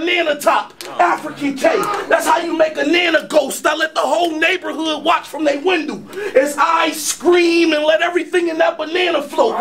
nana top. African K. That's how you make a nana ghost. I let the whole neighborhood watch from their window. As I scream and let everything in that banana float.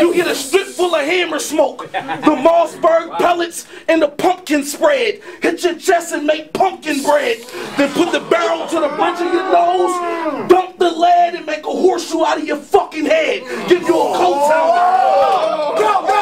You get a strip full of hammer smoke. The Mossberg pellets and the pumpkin spread. Hit your chest and make pumpkin bread. Then put the barrel to the bridge of your nose. Dump the lead and make a horseshoe out of your fucking head. Give you a coat helmet. Go, go,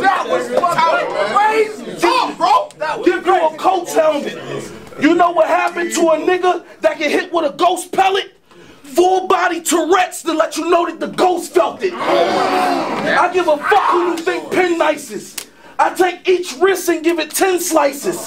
That was fucking crazy. Talk, bro. That was Give you a coat helmet. You know what happened to a nigga that get hit with a ghost pellet? Full body Tourette's to let you know that the ghost felt it. I give a fuck who you think pen nice is. I take each wrist and give it 10 slices.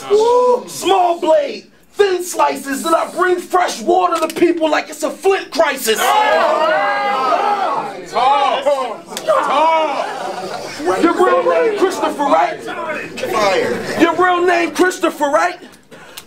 Small blade, thin slices, then I bring fresh water to people like it's a Flint crisis. oh Your real name Christopher, right? Your real name Christopher, right?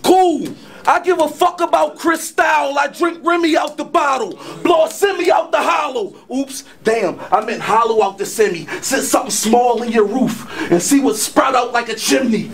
Cool. I give a fuck about Cristal. I drink Remy out the bottle. Blow a semi out the hollow. Oops, damn, I meant hollow out the semi. Sit something small in your roof and see what sprout out like a chimney.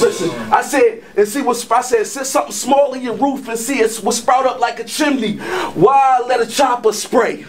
Listen, I said, and see what I said, sit something small in your roof and see it what sprout up like a chimney. Why let a chopper spray?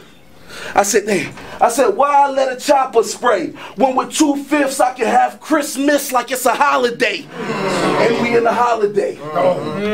I said, damn. I said, why let a chopper spray? When with two fifths I can have Christmas like it's a holiday. And we in a holiday.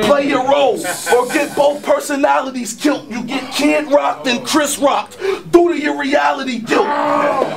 Play your role or get both personalities killed. You get Kid Rocked and Chris Rocked due to your reality guilt.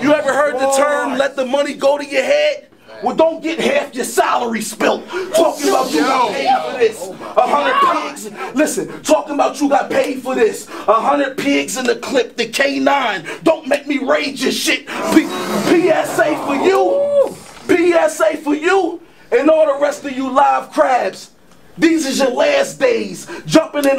You ever heard the term let the money go to your head? Well, don't get half your salary spilt. Talking about you got paid for this. A hundred pigs. Listen, talking about you got paid for this. A hundred pigs in the clip, the K9. Don't make me rage your shit. P- PSA for you. PSA for you. And all the rest of you live crabs. These is your last days. Jumping in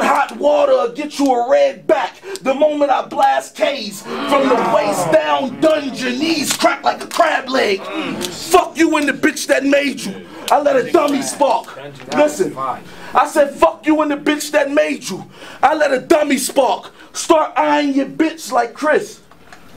hot water get you a red back. The moment I blast K's from the waist down, dungeon knees crack like a crab leg. Fuck you and the bitch that made you. I let a dummy spark. Listen, I said fuck you and the bitch that made you. I let a dummy spark. Start eyeing your bitch like Chris.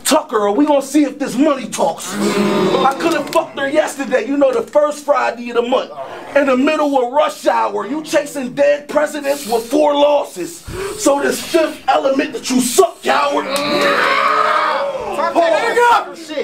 Tucker, or we gonna see if this money talks. I could have fucked her yesterday, you know, the first Friday of the month. In the middle of rush hour, you chasing dead presidents with four losses. So this fifth element that you suck, coward.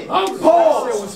Pause. Pause.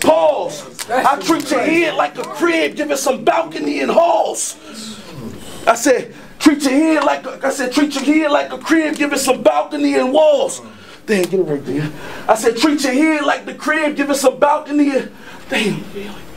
Pause. I treat your head like a crib, give it some balcony and halls. I said, treat your head like a, I said, treat your head like a crib, give it some balcony and walls. Damn, get it right there. I said, treat your head like the crib, give it some balcony damn.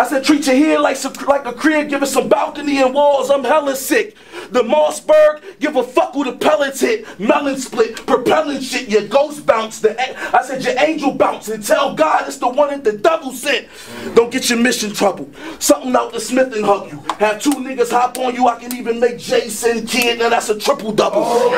I said, treat your head like some, like a crib, give it some balcony and walls. I'm hella sick. The Mossberg, give a fuck who the pellets hit. Melon split, propelling shit. Your ghost bounce. The a- I said, your angel bounce and tell God it's the one that the devil sent. Don't get your mission trouble. Something out the Smith and hug you. Have two niggas hop on you. I can even make Jason Kidd. Now that's a triple double. Oh,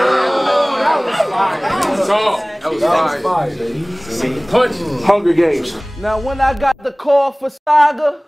That was fire. That was fire. See, punch. Hunger Games. Now, when I got the call for Saga,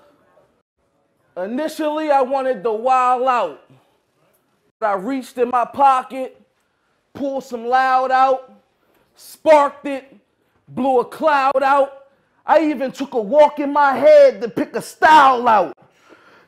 initially I wanted to wild out. I reached in my pocket, pulled some loud out, sparked it, blew a cloud out. I even took a walk in my head to pick a style out.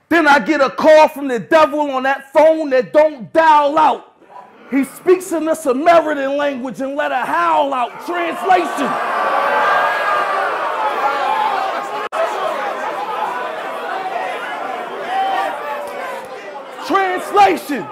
Then I get a call from the devil on that phone that don't dial out. He speaks in the Samaritan language and let a howl out. Translation. Translation.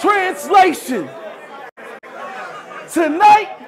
Translation. Tonight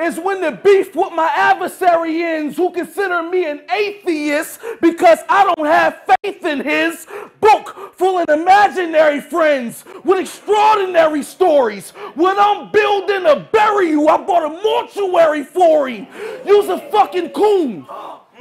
is when the beef with my adversary ends, who consider me an atheist because I don't have faith in his book full of imaginary friends with extraordinary stories. When I'm building to bury you, I bought a mortuary for him. Use a fucking coon.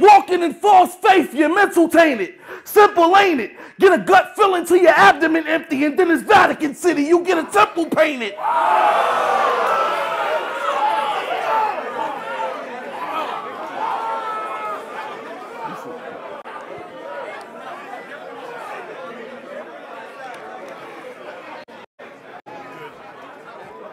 Walking in false faith, you're mental tainted. Simple ain't it? Get a gut feeling till your abdomen empty, and then it's Vatican City. You get a temple painted.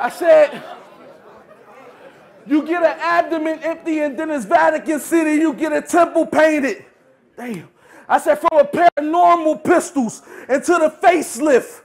I said, you get an abdomen empty and then it's Vatican City, you get a temple painted. Damn. I said, from a pair of normal pistols into the facelift.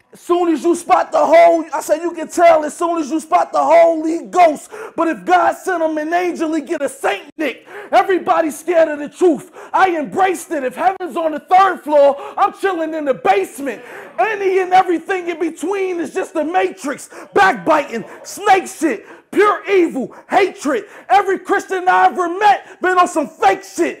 Soon as you spot the Holy, I said, you can tell as soon as you spot the Holy Ghost. But if God sent him an angel, he get a Saint Nick. Everybody's scared of the truth. I embraced it. If heaven's on the third floor, I'm chilling in the basement. Any and everything in between is just the matrix. Backbiting, snake shit, pure evil, hatred. Every Christian I ever met been on some fake shit.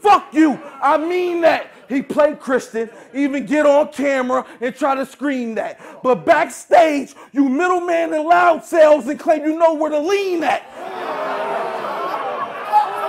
Fuck you. I mean that. He played Christian, even get on camera and try to scream that. But backstage, you middleman and loud sales and claim you know where to lean at.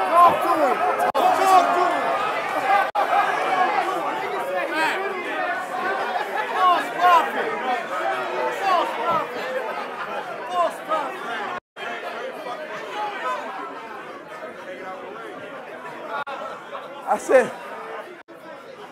Talk to him. Talk to him. I said,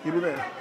give me that.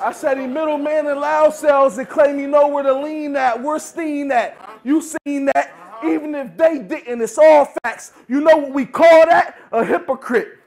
I said he middleman and loud cells and claim you know where to lean at. We're seeing that. You seen that. Even if they didn't, it's all facts. You know what we call that? A hypocrite.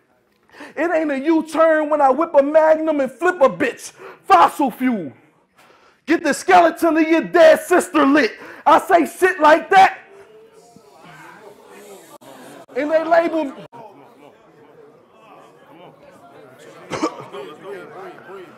It ain't a U-turn when I whip a magnum and flip a bitch. Fossil fuel. Get the skeleton of your dead sister lit. I say shit like that. And they label me.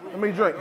Let me drink.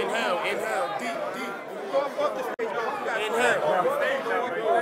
Inhale, inhale, deep, deep. Inhale.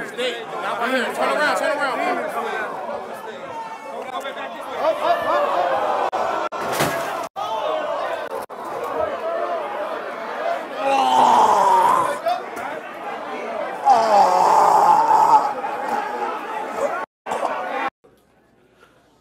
Stay. Now right here. Turn around, turn around.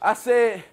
I said,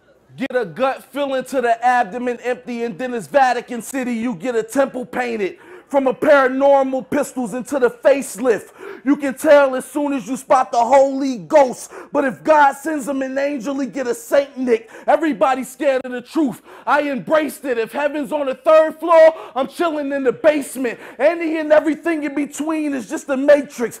get a gut feeling to the abdomen empty, and then it's Vatican City. You get a temple painted from a paranormal pistols into the facelift. You can tell as soon as you spot the Holy Ghost. But if God sends him an angel, he get a Saint Nick. Everybody's scared of the truth. I embraced it. If heaven's on the third floor, I'm chilling in the basement. Any and everything in between is just a matrix.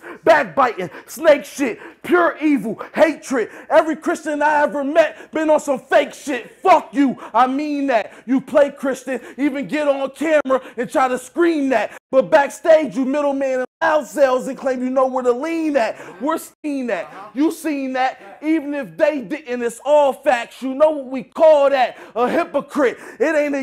Backbiting, snake shit, pure evil, hatred. Every Christian I ever met been on some fake shit. Fuck you. I mean that. You play Christian, even get on camera and try to scream that. But backstage, you middleman and loud sales and claim you know where to lean at. We're seeing that. You seen that. Even if they didn't, it's all facts. You know what we call that? A hypocrite. It ain't a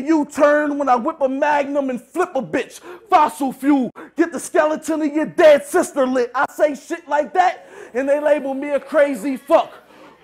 U-turn when I whip a magnum and flip a bitch. Fossil fuel. Get the skeleton of your dead sister lit. I say shit like that, and they label me a crazy fuck.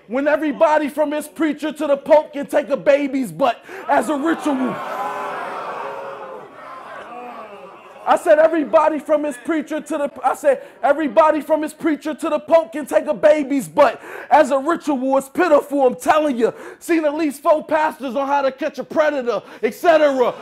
When everybody from his preacher to the pope can take a baby's butt as a ritual. I said everybody from his preacher to the I said everybody from his preacher to the pope can take a baby's butt as a ritual. It's pitiful, I'm telling you. Seen at least four pastors on how to catch a predator, etc.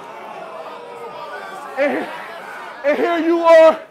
And, and here you are,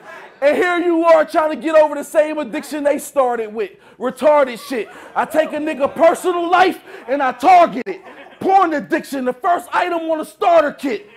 and here you are trying to get over the same addiction they started with. Retarded shit. I take a nigga personal life and I target it. porn addiction. The first item on the starter kit.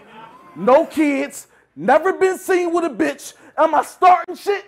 No kids, never been seen with a bitch. Am I starting shit?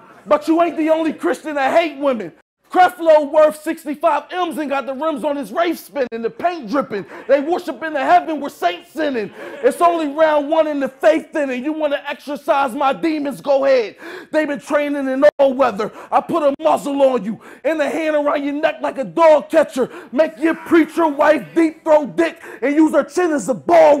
But you ain't the only Christian that hate women. Creflo worth 65 M's and got the rims on his race spinning, the paint dripping. They worship in the heaven where saints sinning. It's only round one in the faith inning. You want to exercise my demons? Go ahead. They've been training in all weather. I put a muzzle on you and a hand around your neck like a dog catcher. Make your preacher wife deep throw dick and use her chin as a ball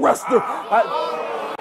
wrestler. I-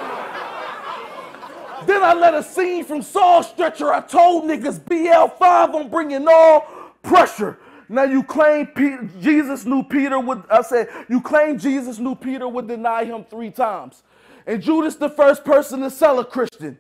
then I let a scene from Saul Stretcher. I told niggas BL5, I'm bringing all pressure. Now you claim Peter, Jesus knew Peter would, I said, you claim Jesus knew Peter would deny him three times. And Judas the first person to sell a Christian.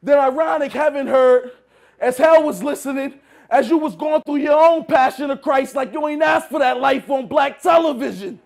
Then ironic, having heard, as hell was listening, as you was going through your own passion of Christ, like you ain't asked for that life on black television.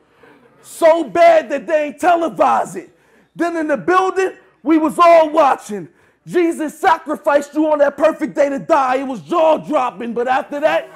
So bad that they ain't televise it. Then in the building, we was all watching. Jesus sacrificed you on that perfect day to die. It was jaw dropping, but after that,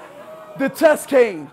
the test came.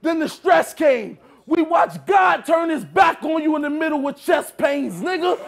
Then the stress came. We watched God turn his back on you in the middle with chest pains, nigga.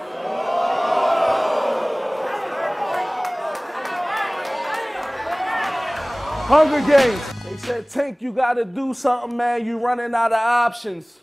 Hunger Games. They said, Tink, you gotta do something, man. You running out of options.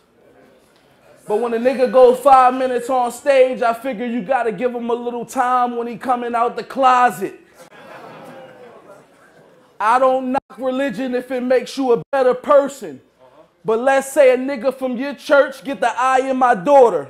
But when a nigga go five minutes on stage, I figure you gotta give him a little time when he coming out the closet. I don't knock religion if it makes you a better person. But let's say a nigga from your church get the eye in my daughter.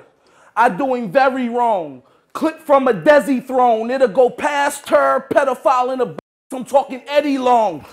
I doing very wrong. Clip from a Desi throne. It'll go past her, pedophile in a I'm talking Eddie Long.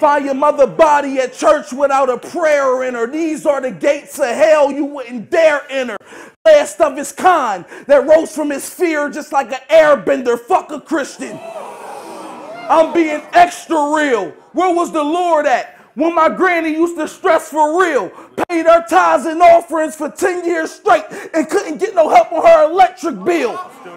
Find your mother body at church without a prayer in her. These are the gates of hell you wouldn't dare enter. Last of his kind that rose from his fear just like an airbender. Fuck a Christian. I'm being extra real. Where was the Lord at? When my granny used to stress for real, paid her tithes and offerings for 10 years straight and couldn't get no help on her electric bill.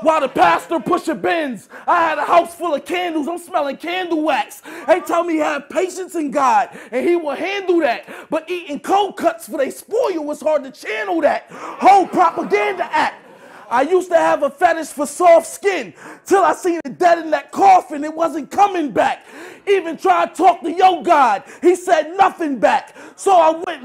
While the pastor pushing bins, I had a house full of candles. I'm smelling candle wax. They tell me have patience in God and He will handle that. But eating cold cuts for they spoil was hard to channel that. Whole propaganda act. I used to have a fetish for soft skin till I seen it dead in that coffin. It wasn't coming back. Even tried to talk to your God. He said nothing back. So I went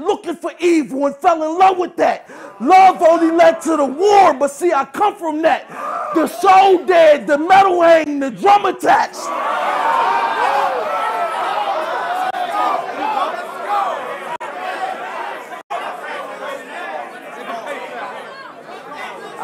looking for evil and fell in love with that. Love only led to the war, but see, I come from that. The soul dead, the metal hang, the drum attached.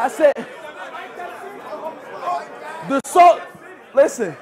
I said, the soul, listen,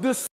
the soul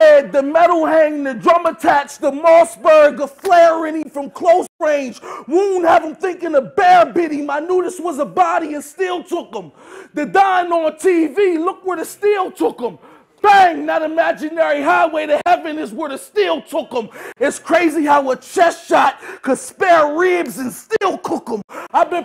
dead, the metal hang, the drum attached, the Mossberg, a flare in him from close range. Wound have him thinking a bear bit him. I knew this was a body and still took him. The dying on TV, look where the steel took him. Bang! That imaginary highway to heaven is where the steel took them. It's crazy how a chest shot could spare ribs and still cook them. I've been.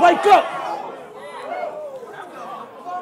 Wake up!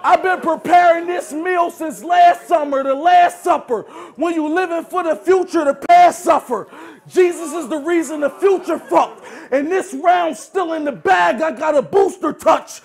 I've been preparing this meal since last summer, the Last Supper. When you living for the future, the past suffer. Jesus is the reason the future fucked. And this round still in the bag, I got a booster touch.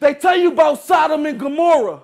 They tell you about Sodom and Gomorrah.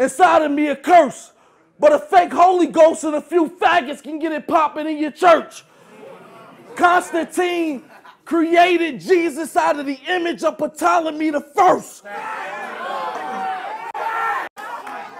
Inside of me a curse. But a fake Holy Ghost and a few faggots can get it popping in your church. Constantine created Jesus out of the image of Ptolemy the first.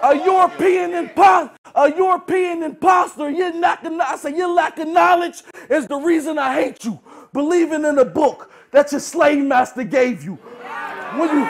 A European imposter, a European imposter, you're not, I say your lack of knowledge is the reason I hate you. Believing in a book that your slave master gave you. When you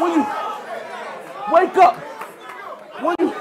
when you wake up, when you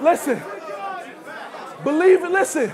listen, believe it, listen,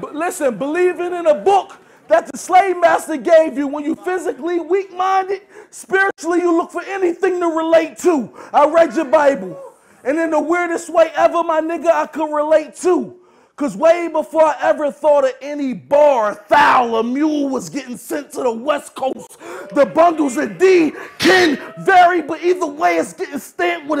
B- listen, believing in a book that the slave master gave you. When you physically weak minded, spiritually, you look for anything to relate to. I read your Bible, and in the weirdest way ever, my nigga, I could relate to. Cause way before I ever thought of any bar, foul, a mule was getting sent to the West Coast. The bundles of D can vary, but either way, it's getting stamped with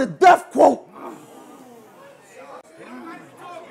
a death quote.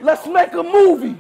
Let's make a movie.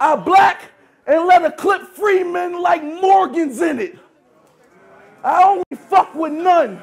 I black and let a clip free Freeman like Morgan's in it. I only fuck with none.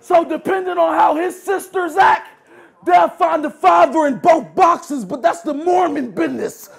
So depending on how his sisters act, they'll find the father in both boxes, but that's the Mormon business.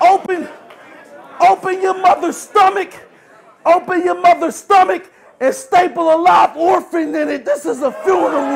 Open, open your mother's stomach, open your mother's stomach and staple a live orphan in it. This is a funeral.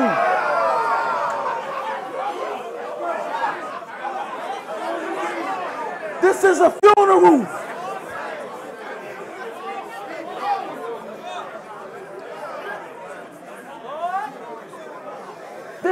This is a funeral.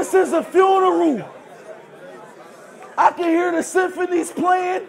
This is a funeral. I can hear the symphonies playing.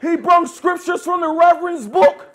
He brought scriptures from the Reverend's book.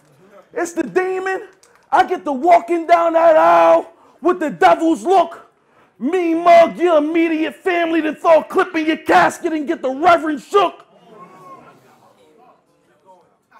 It's the demon. I get to walking down that aisle with the devil's look. Me mug your immediate family to throw a clip in your casket and get the Reverend shook.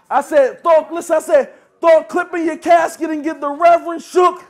I said, throw, listen, I said, throw a clip in your casket and get the Reverend shook.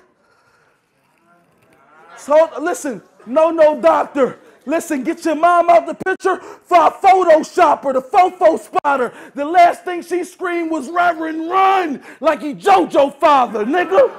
So listen, no, no, doctor. Listen, get your mom out the picture for a photoshopper, the fofo spotter. The last thing she screamed was Reverend run, like he JoJo father, nigga.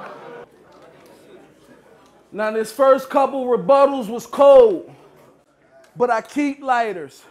Now this first couple rebuttals was cold, but I keep lighters.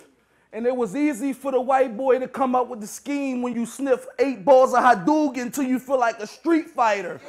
And it was easy for the white boy to come up with the scheme when you sniff eight balls of Hadouken until you feel like a street fighter.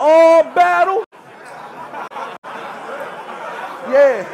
All battle. Yeah.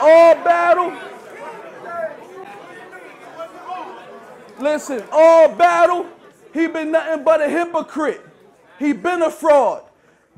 All battle. Listen, all battle. He been nothing but a hypocrite. He been a fraud.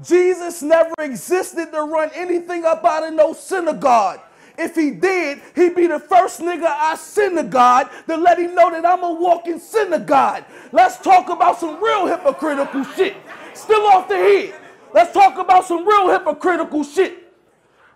Jesus never existed to run anything up out of no synagogue. If he did, he'd be the first nigga I synagogue to let him know that I'm a walking synagogue. Let's talk about some real hypocritical shit. Still off the head. Let's talk about some real hypocritical shit.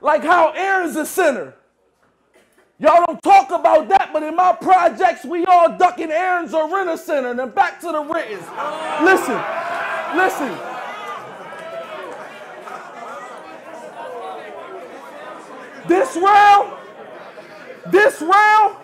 Like how Aaron's a sinner. Y'all don't talk about that, but in my projects, we all ducking Aaron's or Rent-A-Center. And then back to the writtens. Listen, listen. This round, this round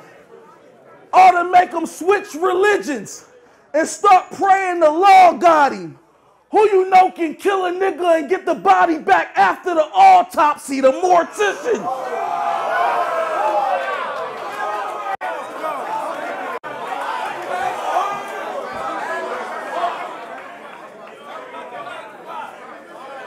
ought to make them switch religions and start praying the law got him. Who you know can kill a nigga and get the body back after the autopsy, the mortician.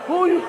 Who you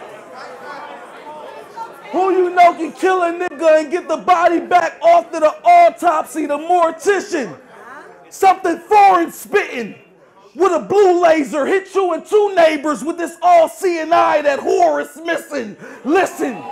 who you know can kill a nigga and get the body back after the autopsy, the mortician. Something foreign spitting with a blue laser hit you and two neighbors with this all-seeing eye that Horus missing. Listen.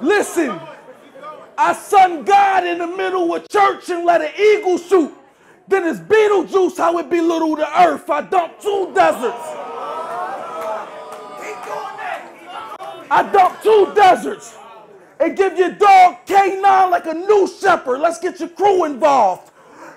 Listen. I sun God in the middle of church and let an eagle shoot. Then it's Beetlejuice how it belittle the earth. I dumped two deserts. I dumped two deserts and give your dog K9 like a new shepherd. Let's get your crew involved.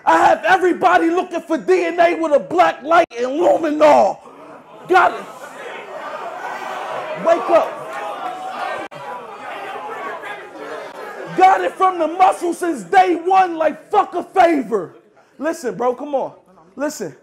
I have everybody looking for DNA with a black light and luminol. Got it. Wake up. Got it from the muscle since day one, like fuck a favor. Listen, bro, come on. Listen.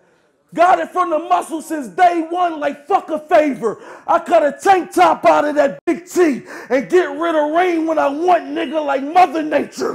Got it from the muscle since day one, like fuck a favor. I cut a tank top out of that big T and get rid of rain when I want, nigga, like Mother Nature.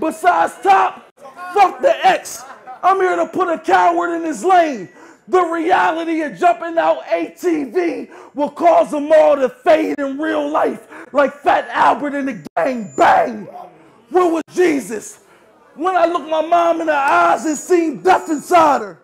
Besides top, fuck the X. I'm here to put a coward in his lane. The reality of jumping out ATV will cause them all to fade in real life, like Fat Albert in the gang bang. Where was Jesus? When I looked my mom in the eyes and seen death inside her.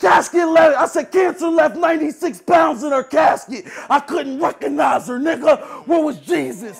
Casket left, I said cancer left 96 pounds in her casket. I couldn't recognize her, nigga. Where was Jesus?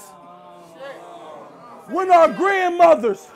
When our grandmothers,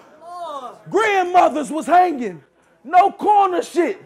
grandmothers was hanging, no corner shit.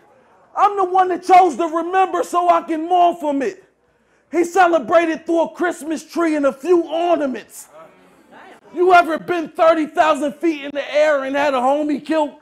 I'm the one that chose to remember so I can mourn from it. He celebrated through a Christmas tree and a few ornaments. You ever been 30,000 feet in the air and had a homie killed?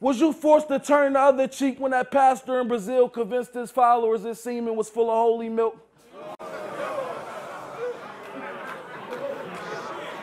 Was you forced to turn the other cheek when that pastor in Brazil convinced his followers his semen was full of holy milk?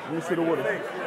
Let me see the water.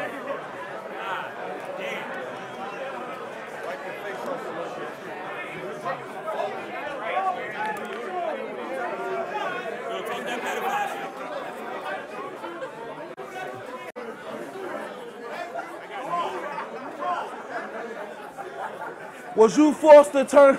Was you forced to turn?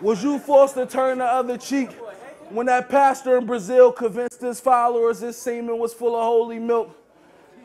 Was you forced to turn the other cheek when that pastor in Brazil convinced his followers his semen was full of holy milk?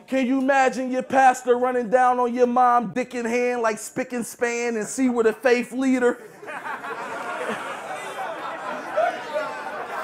Can you imagine your pastor running down on your mom, dick in hand, like spick and span, and see where the faith leader?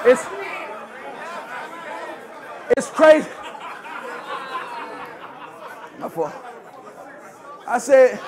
It's it's crazy. I said.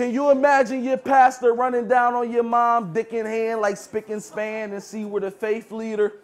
Can you imagine your pastor running down on your mom, dick in hand, like spick and span, and see where the faith leader?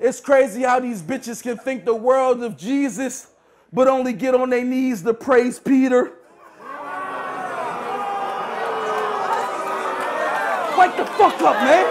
It's crazy how these bitches can think the world of Jesus, but only get on their knees to praise Peter. Wake the fuck up, man.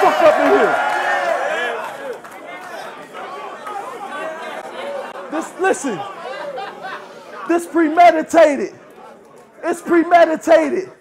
Fuck up in here. This, listen. This premeditated. It's premeditated.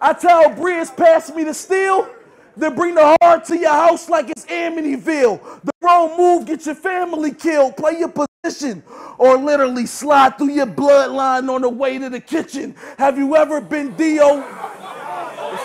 I tell Briz, pass me the steel, then bring the heart to your house like it's Amityville. The wrong move, get your family killed. Play your position, or literally slide through your bloodline on the way to the kitchen. Have you ever been D.O.?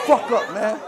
Fuck up, man.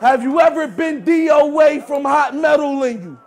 Have you ever been DOA from hot metal in you?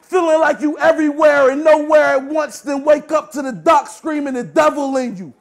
Feeling like you everywhere and nowhere at once, then wake up to the doc screaming the devil in you.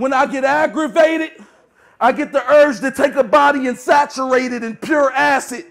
When I get aggravated, I get the urge to take a body and saturate it in pure acid.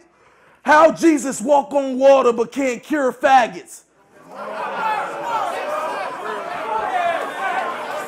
How Jesus walk on water but can't cure faggots.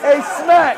Hey, Smack,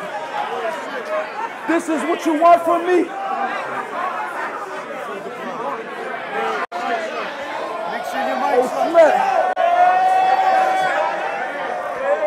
this is what you want from me? Hey, Smack.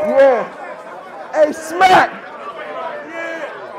Yeah. Hey, Smack.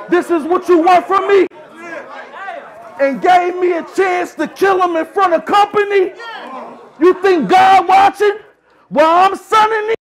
This is what you want from me? And gave me a chance to kill him in front of company? You think God watching while I'm sunning it?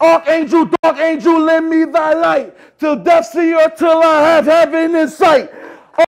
Archangel, dark angel, lend me thy light till death see or till I have heaven in sight.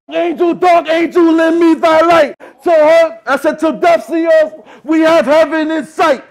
Archangel, dark angel, lend me thy light. Till her, I said, till death see us, we have heaven in sight.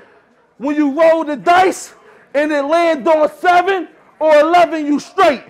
When you roll the dice and it land on seven or 11, you straight.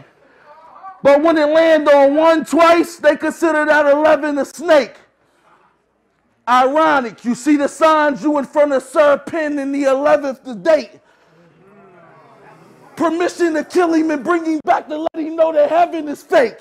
But when it land on one twice, they consider that 11 a snake. Ironic. You see the signs you in front of Sir Penn in the 11th to date. Permission to kill him and bring him back to let him know that heaven is fake.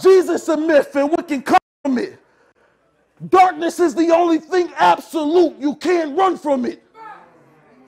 Jesus a myth and what can come from it. Darkness is the only thing absolute. You can't run from it.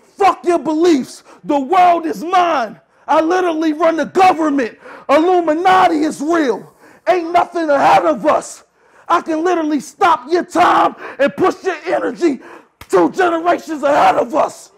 Fuck your beliefs. The world is mine. I literally run the government. Illuminati is real. Ain't nothing ahead of us. I can literally stop your time and push your energy two generations ahead of us.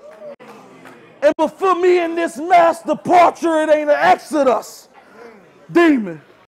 And before me in this mass departure, it ain't an exodus. Demon.